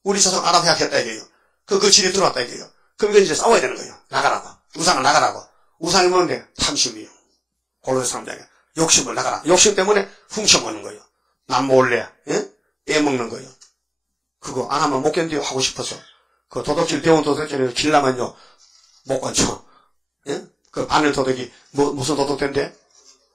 우리 조상 아랍 해약 했다 이게요. 그, 그 질이 들어왔다 이게요. 그럼 이제 싸워야 되는 거예요. 나가라고. 우상을 나가라고. 우상이 뭔데? 탐심이요. 골로새 3장에. 욕심을 나가라. 욕심 때문에 훔쳐먹는 거예요. 남 몰래, 예? 빼먹는 거예요. 그거 안 하면 못 견뎌 하고 싶어서. 그 도덕질 병원 도덕질을 길라면요 못 건져. 예? 그 바늘 도덕이 뭐, 무슨 도덕된데?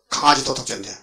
강아지 도덕제인데.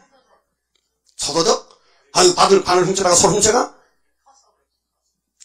소도덕? 아유 바늘 바늘 훔쳐다가 손 훔쳐가?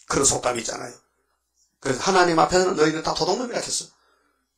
그런 속담이 있잖아요. 그래서 하나님 앞에서는 너희는 다 도둑놈이라 했어.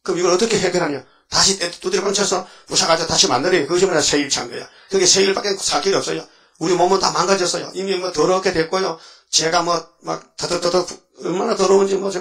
그럼 이걸 어떻게 해결하냐? 다시 두드려 뻥쳐서 부셔가지고 다시 만들어요. 그것이 뭐냐? 세일찬 거야. 그게 세일밖에 살 길이 없어요. 우리 몸은 다 망가졌어요. 이미 뭐 더럽게 됐고요. 제가 뭐, 막, 더덕더덕, 얼마나 더러운지 뭐,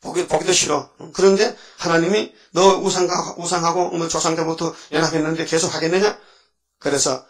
보기, 보기도 싫어. 그런데 하나님이 너 우상하, 우상하고 뭐 조상 때부터 연합했는데 계속 하겠느냐? 그래서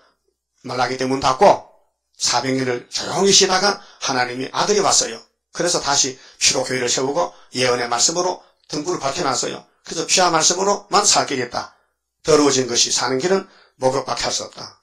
말라기 때문 닫고 400년을 조용히 쉬다가 하나님이 아들이 왔어요. 그래서 다시 피로 교회를 세우고 예언의 말씀으로 등불을 밝혀놨어요. 그래서 피와 말씀으로만 살겠다. 더러워진 것이 사는 길은 목욕밖에 할 수 없다.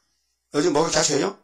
요즘 목욕 자주 해요?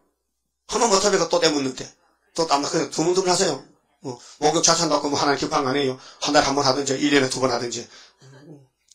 한번 못하면 또 때묻는데. 또 땀나, 그냥 두문두문 하세요. 뭐, 목욕 자주 한다고 뭐 하나님 거 아니에요. 한 달에 한 번 하든지, 1년에 두 번 하든지.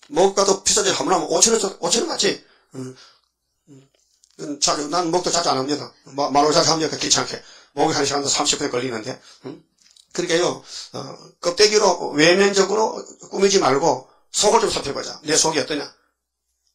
목욕가도 비싸지 한번 하면 5천원, 5천원 맞지? 음, 음, 자주, 난 목도 자주 안 합니다. 마, 말로 자주 합니다. 귀찮게. 목욕 한 시간도 30분 걸리는데. 음? 그러니까요, 어, 껍데기로 외면적으로 꾸미지 말고 속을 좀 살펴보자. 내 속이 어떠냐.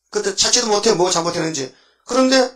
그때 찾지도 못해 뭐가 잘못했는지. 그런데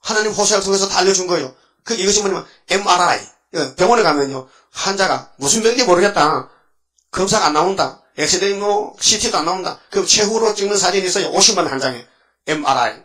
하나님 호세를 통해서 다 알려준 거예요. 그 이것이 뭐냐면 MRI. 예, 병원에 가면요. 환자가 무슨 병인지 모르겠다. 검사가 안 나온다. 엑스레이 뭐 CT도 안 나온다. 그럼 최후로 찍는 사진이 있어요. 50만 원한 장에. MRI.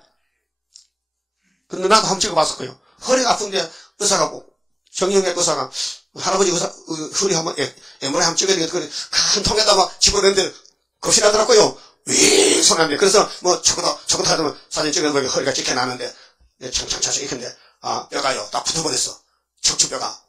근데 나도 한번 찍어봤었고요. 허리가 아픈데 의사가 뭐 정형외과 의사가 할아버지 의사 어, 허리 한번 MRI 한번 찍어야 되겠다. 큰 통에다 막 집어넣는데 겁이나더라고요. 윙 소리 나는데 그래서 뭐 저거다 저거다 하면 사진 찍어보니까 허리가 찍혀나는데 청청청청 이렇게 아 뼈가요 딱 붙어버렸어. 척추뼈가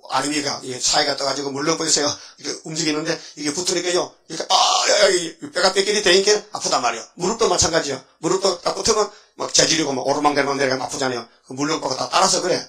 이게 사이가 떠가지고 물렁거리세요 이게 움직이는데 이게 붙으니까요. 이렇게 아이 뼈가 뼈끼리 되니까 아프단 말이에요. 무릎도 마찬가지요. 무릎도 딱 붙으면 막 재질이고 막 오르막내리막 내려가면 아프잖아요. 그 물렁거가 다 따라서 그래.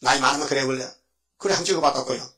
나이 많으면 그래 원래. 그래 한번 찍어봤다고요.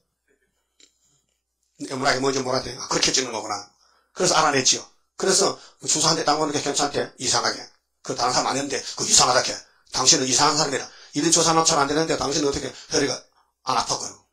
MRI 뭔지 몰랐대 아, 그렇게 찍는 거구나. 그래서 알아냈지요. 그래서 그 주사 한대딱 먹는 게 괜찮대. 이상하게. 그 다른 사람 아닌데. 그 이상하다 게 당신은 이상한 사람이라 이런 조사는 잘안 되는데 당신은 어떻게 허리가 안 아팠고요.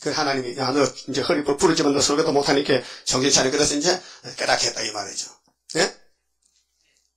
그 하나님이 야 너 이제 허리 부러지면 너 설교도 못하니까 정신 차려 그래서 이제 깨닫게 했다 이 말이죠. 예?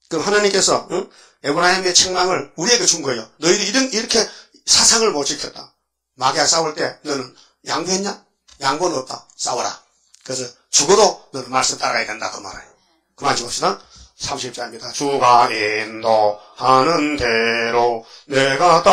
그럼 하나님께서 응? 에브라임의 책망을 우리에게 준 거예요. 너희들이 이런, 이렇게 사상을 못 지켰다. 마귀와 싸울 때 너는 양보했냐? 양보는 없다. 싸워라. 그래서 죽어도 너는 말씀 따라가야 된다 그 말이에요. 그만 찍읍시다. 30자입니다. 주가 인도하는 대로 내가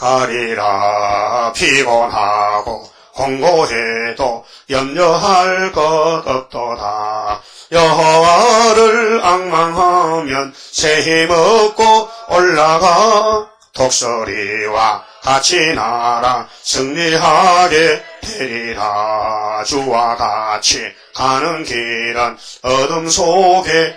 따라가리라 피곤하고 공고해도 염려할 것 없도다. 여호와를 악망하면 새 힘없고 올라가 독소리와 같이 나라 승리하게 되리라 주와 같이 가는 길은 어둠 속에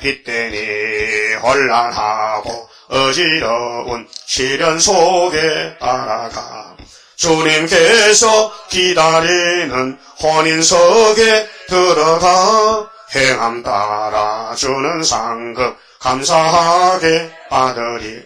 빛되니 혼란하고 어지러운 시련 속에 따라가. 주님께서 기다리는 혼인석에 들어가 행함 따라 주는 상급 감사하게 받으리.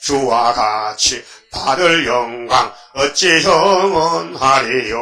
주와 같이 받을 영광 어찌 영원하리요?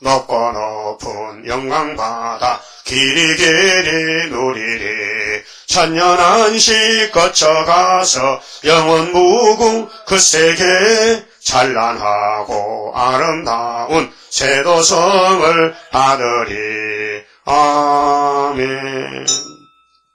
높고 높은 영광 받아 길이 길이 누리리. 천년한시 거쳐가서 영원 무궁 그 세계 찬란하고 아름다운 세도성을 받으리. 아멘.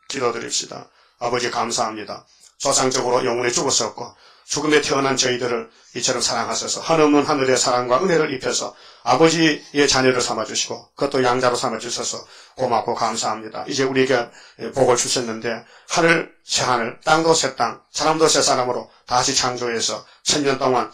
기도드립시다. 아버지 감사합니다. 조상적으로 영원히 죽었었고 죽음에 태어난 저희들을 이처럼 사랑하셔서 한없는 하늘의 사랑과 은혜를 입혀서 아버지의 자녀를 삼아주시고 그것도 양자로 삼아주셔서 고맙고 감사합니다. 이제 우리에게 복을 주셨는데 하늘 새 하늘 땅도 새 땅 사람도 새 사람으로 다시 창조해서 천년 동안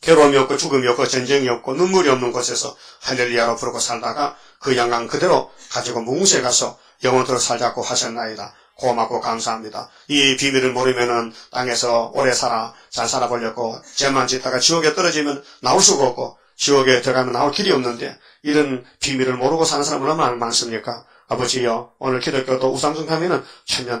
괴로움이 없고 죽음이 없고 전쟁이 없고 눈물이 없는 곳에서 할렐루야로 부르고 살다가 그 영광 그대로 가지고 뭉세 가서 영원토록 살자고 하셨나이다. 고맙고 감사합니다. 이 비밀을 모르면은 땅에서 오래 살아 잘 살아보려고 죄만 짓다가 지옥에 떨어지면 나올 수가 없고 지옥에 들어가면 나올 길이 없는데 이런 비밀을 모르고 사는 사람은 얼마나 많습니까? 아버지여 오늘 기독교도 우상숭하면은 천년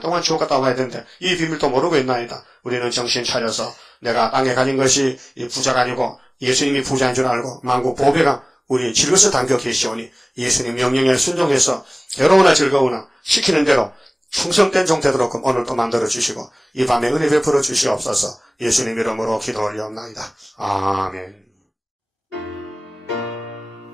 동안 지옥 갔다 와야 되는데 이 비밀도 모르고 있나이다. 우리는 정신 차려서 내가 땅에 가진 것이 부자가 아니고 예수님이 부자인 줄 알고 만국 보배가 우리 즐거서 담겨 계시오니 예수님 명령에 순종해서 괴로우나 즐거우나 시키는 대로 충성된 종 되도록 오늘도 만들어 주시고 이 밤에 은혜 베풀어 주시옵소서 예수님 이름으로 기도 올려옵나이다. 아멘.